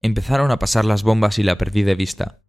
Empezaron a pasar las bombas y la perdí de vista.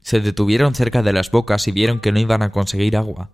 Se detuvieron cerca de las bocas y vieron que no iban a conseguir agua.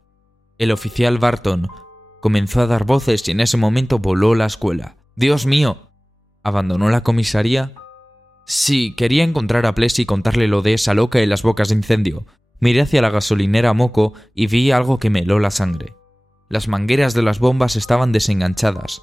El oficial Barton comenzó a dar voces y en ese momento voló la escuela. ¡Dios mío! ¿Abandonó la comisaría? Sí, quería encontrar a Plessy y contarle lo de esa loca y las bocas de incendio. Miré hacia la gasolinera Moco y vi algo que me heló la sangre. Las mangueras de las bombas estaban desenganchadas.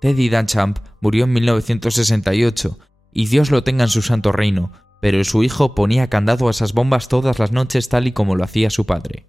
Teddy Dunchamp murió en 1968, y Dios lo tenga en su santo reino, pero su hijo ponía candado a esas bombas todas las noches tal y como lo hacía su padre.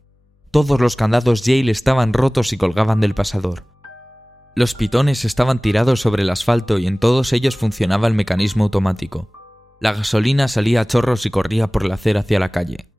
Todos los candados Yale estaban rotos y colgaban del pasador. Los pitones estaban tirados sobre el asfalto y en todos ellos funcionaba el mecanismo automático. La gasolina salía a chorros y corría por la acera hacia la calle.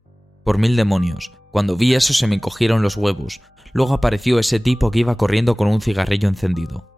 Por mil demonios, cuando vi eso se me encogieron los huevos. Luego apareció ese tipo que iba corriendo con un cigarrillo encendido.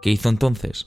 ¿Qué hizo entonces?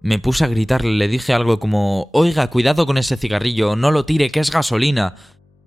Me puse a gritarle, le dije algo como Oiga, cuidado con ese cigarrillo, no lo tire, que es gasolina.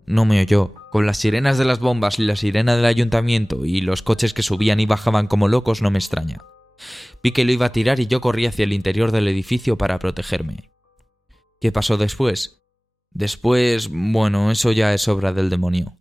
No me oyó. Con las sirenas de las bombas y la sirena del ayuntamiento y los coches que subían y bajaban como locos no me extraña. Vi que lo iba a tirar y yo corrí hacia el interior del edificio para protegerme. ¿Qué pasó después? Después, bueno, eso ya es obra del demonio.